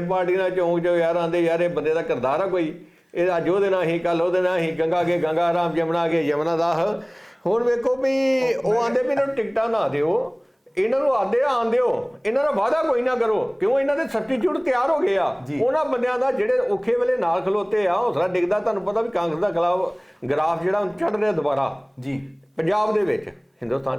ਪਾਰਟੀ ਨਾਲ ਚੌਂਕ ਜੋ ਯਾਰ ਆਂਦੇ ਯਾਰ ਇਹ ਬੰਦੇ ਦਾ ਕਿਰਦਾਰ ਆ ਕੋਈ। ਇਹ ਅੱਜ ਉਹਦੇ ਨਾਲ ਹੀ ਕੱਲ ਉਹਦੇ ਨਾਲ ਹੀ ਗੰਗਾ ਕੇ ਗੰਗਾ ਰਾਮ ਯਮਨਾ ਕੇ ਯਮਨਾ ਦਾਹ ਹੁਣ ਵੇਖੋ ਵੀ ਉਹ ਆਂਦੇ ਵੀ ਇਹਨਾਂ ਨੂੰ ਟਿਕਟਾਂ ਨਾ ਦਿਓ। ਇਹਨਾਂ ਨੂੰ ਆਂਦੇ ਆਣ ਦਿਓ ਇਹਨਾਂ ਦਾ ਵਾਅਦਾ ਕੋਈ ਨਾ ਕਰੋ। ਕਿਉਂ? ਇਹਨਾਂ ਦੇ ਸਬਸਟੀਟਿਊਟ ਤਿਆਰ ਹੋ ਗਏ ਆ। ਜੀ। ਉਹਨਾਂ ਬੰਦਿਆਂ ਦਾ ਜਿਹੜੇ ਔਖੇ ਵੇਲੇ ਨਾਲ ਖਲੋਤੇ ਆ ਹੌਸਲਾ ਡਿੱਗਦਾ। ਤੁਹਾਨੂੰ ਪਤਾ ਵੀ ਕਾਂਗਰਸ ਦਾ ਖਿਲਾਫ ਗ੍ਰਾਫ ਜਿਹੜਾ ਚੜ ਰਿਹਾ ਦੁਬਾਰਾ। ਜੀ। ਪੰਜਾਬ ਦੇ ਵਿੱਚ। ਹਿੰਦੁਸਤਾਨ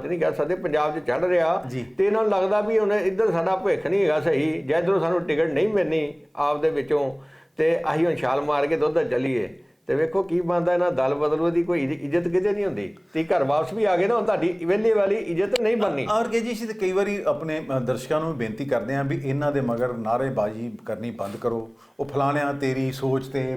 'ਚ ਨਹੀਂ ਕਹਿ ਸਕਦੇ ਪੰਜਾਬ 'ਚ ਚੜ ਰਿਹਾ। ਜੀ। ਤੇ ਇਹਨਾਂ ਨੂੰ ਲੱਗਦਾ ਵੀ ਹੁਣ ਇੱਧਰ ਸਾਡਾ ਭਵਿੱਖ ਨਹੀਂ ਹੈਗਾ ਸਹੀ। ਜਾਂ ਇੱਧਰੋਂ ਸਾਨੂੰ ਟਿਕਟ ਨਹੀਂ ਮਿਲਣੀ ਆਪ ਦੇ ਵਿੱਚੋਂ। ਤੇ ਅਸੀਂ ਹੁਣ ਛਾਲ ਮਾਰ ਕੇ ਦੁੱਧ ਚੱਲੀਏ ਤੇ ਵੇਖੋ ਕੀ ਬਣਦਾ ਇਹਨਾਂ ਦਲ ਬਦਲੂ ਦੀ ਕੋਈ ਇੱਜ਼- ਇੱਜ਼ਤ ਕਿਤੇ ਨਹੀਂ ਹੁੰਦੀ। ਤੇ ਘਰ ਵਾਪਸ ਵੀ ਆ ਗਏ ਨਾ, ਹੁਣ ਤੁਹਾਡੀ ਵੇਲੇ ਵਾਲੀ ਇੱਜ਼ਤ ਨਹੀਂ ਬਣਨੀ। ਔਰ ਕੇ ਜੀ, ਅਸੀਂ ਤੇ ਕਈ ਵਾਰੀ ਆਪਣੇ ਦਰਸ਼ਕਾਂ ਨੂੰ ਵੀ ਬੇਨਤੀ ਕਰਦੇ ਹਾਂ ਵੀ ਇਹਨਾਂ ਦੇ ਮਗਰ ਨਾਅਰੇਬਾਜ਼ੀ ਕਰਨੀ ਬੰਦ ਕਰੋ। ਉਹ ਫਲਾਣਿਆਂ ਤੇਰੀ ਸੋਚ ਤੇ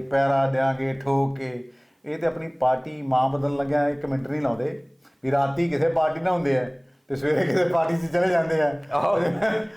ਪੈਰਾ ਦਿਆਂਗੇ ਠੋਕ ਕੇ, ਇਹ ਤੇ ਆਪਣੀ ਪਾਰਟੀ ਮਾਂ ਬਦਲਣ ਲੱਗਿਆ, ਇੱਕ ਮਿੰਟ ਨਹੀਂ ਲਾਉਂਦੇ। ਵੀ ਰਾਤੀ ਕਿਸੇ ਪਾਰਟੀ ਨਾਲ ਹੁੰਦੇ ਆ। ਤੇ ਸਵੇਰੇ ਕਿਸੇ ਪਾਰਟੀ 'ਚ ਚਲੇ ਜਾਂਦੇ ਆ। ਆਹੋ।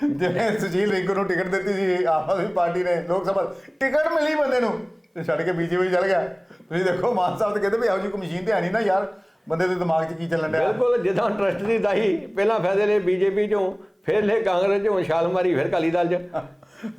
ਜਿਵੇਂ ਸੁਜੀਲ ਰਿੰਕੂ ਨੂੰ ਟਿਕਟ ਦਿੱਤੀ ਸੀ ਆਪ ਆਦਮੀ ਪਾਰਟੀ ਨੇ ਲੋਕ ਸਭਾ ਟਿਕਟ ਮਿਲੀ ਬੰਦੇ ਨੂੰ। ਤੇ ਛੱਡ ਕੇ ਬੀਜੇਪੀ ਚਲ ਗਿਆ। ਤੁਸੀਂ ਦੇਖੋ ਮਾਨ ਸਾਹਿਬ ਤੇ ਕਹਿੰਦੇ ਵੀ ਇਹੋ ਜਿਹੀ ਕੋਈ ਮਸ਼ੀਨ ਤੇ ਹੈ ਨਹੀਂ ਨਾ ਯਾਰ। ਬੰਦੇ ਦੇ ਦਿਮਾਗ 'ਚ ਕੀ ਚੱਲਣ ਡਿਆ? ਬਿਲਕੁਲ ਜਿੱਦਾਂ ਟਰਸਟ ਦੀ ਦਾਈ ਪਹਿਲਾਂ ਫਾਇਦੇ ਲਈ ਬੀਜੇਪੀ ਚੋਂ ਫਿਰ ਲੈ ਕਾਂਗਰਸ ਚੋਂ ਛਾਲ ਮਾਰੀ ਫਿਰ ਅਕਾਲੀ ਦਲ 'ਚ।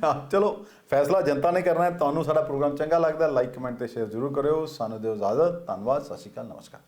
ਹਾਂ, ਚਲੋ ਫੈਸਲਾ ਜਨਤਾ ਨੇ ਕਰਨਾ ਹੈ। ਤੁਹਾਨੂੰ ਸਾਡਾ ਪ੍ਰੋਗਰਾਮ ਚੰਗਾ ਲੱਗਦਾ ਲਾਈਕ ਕਮੈਂਟ ਤੇ ਸ਼ੇਅਰ ਜ਼ਰੂਰ ਕਰਿਓ। ਸਾਨੂੰ ਦਿਓ ਇਜਾਜ਼ਤ। ਧੰਨਵਾਦ। ਸਤਿ ਸ਼੍ਰੀ ਅਕਾਲ। ਨਮਸਕਾਰ।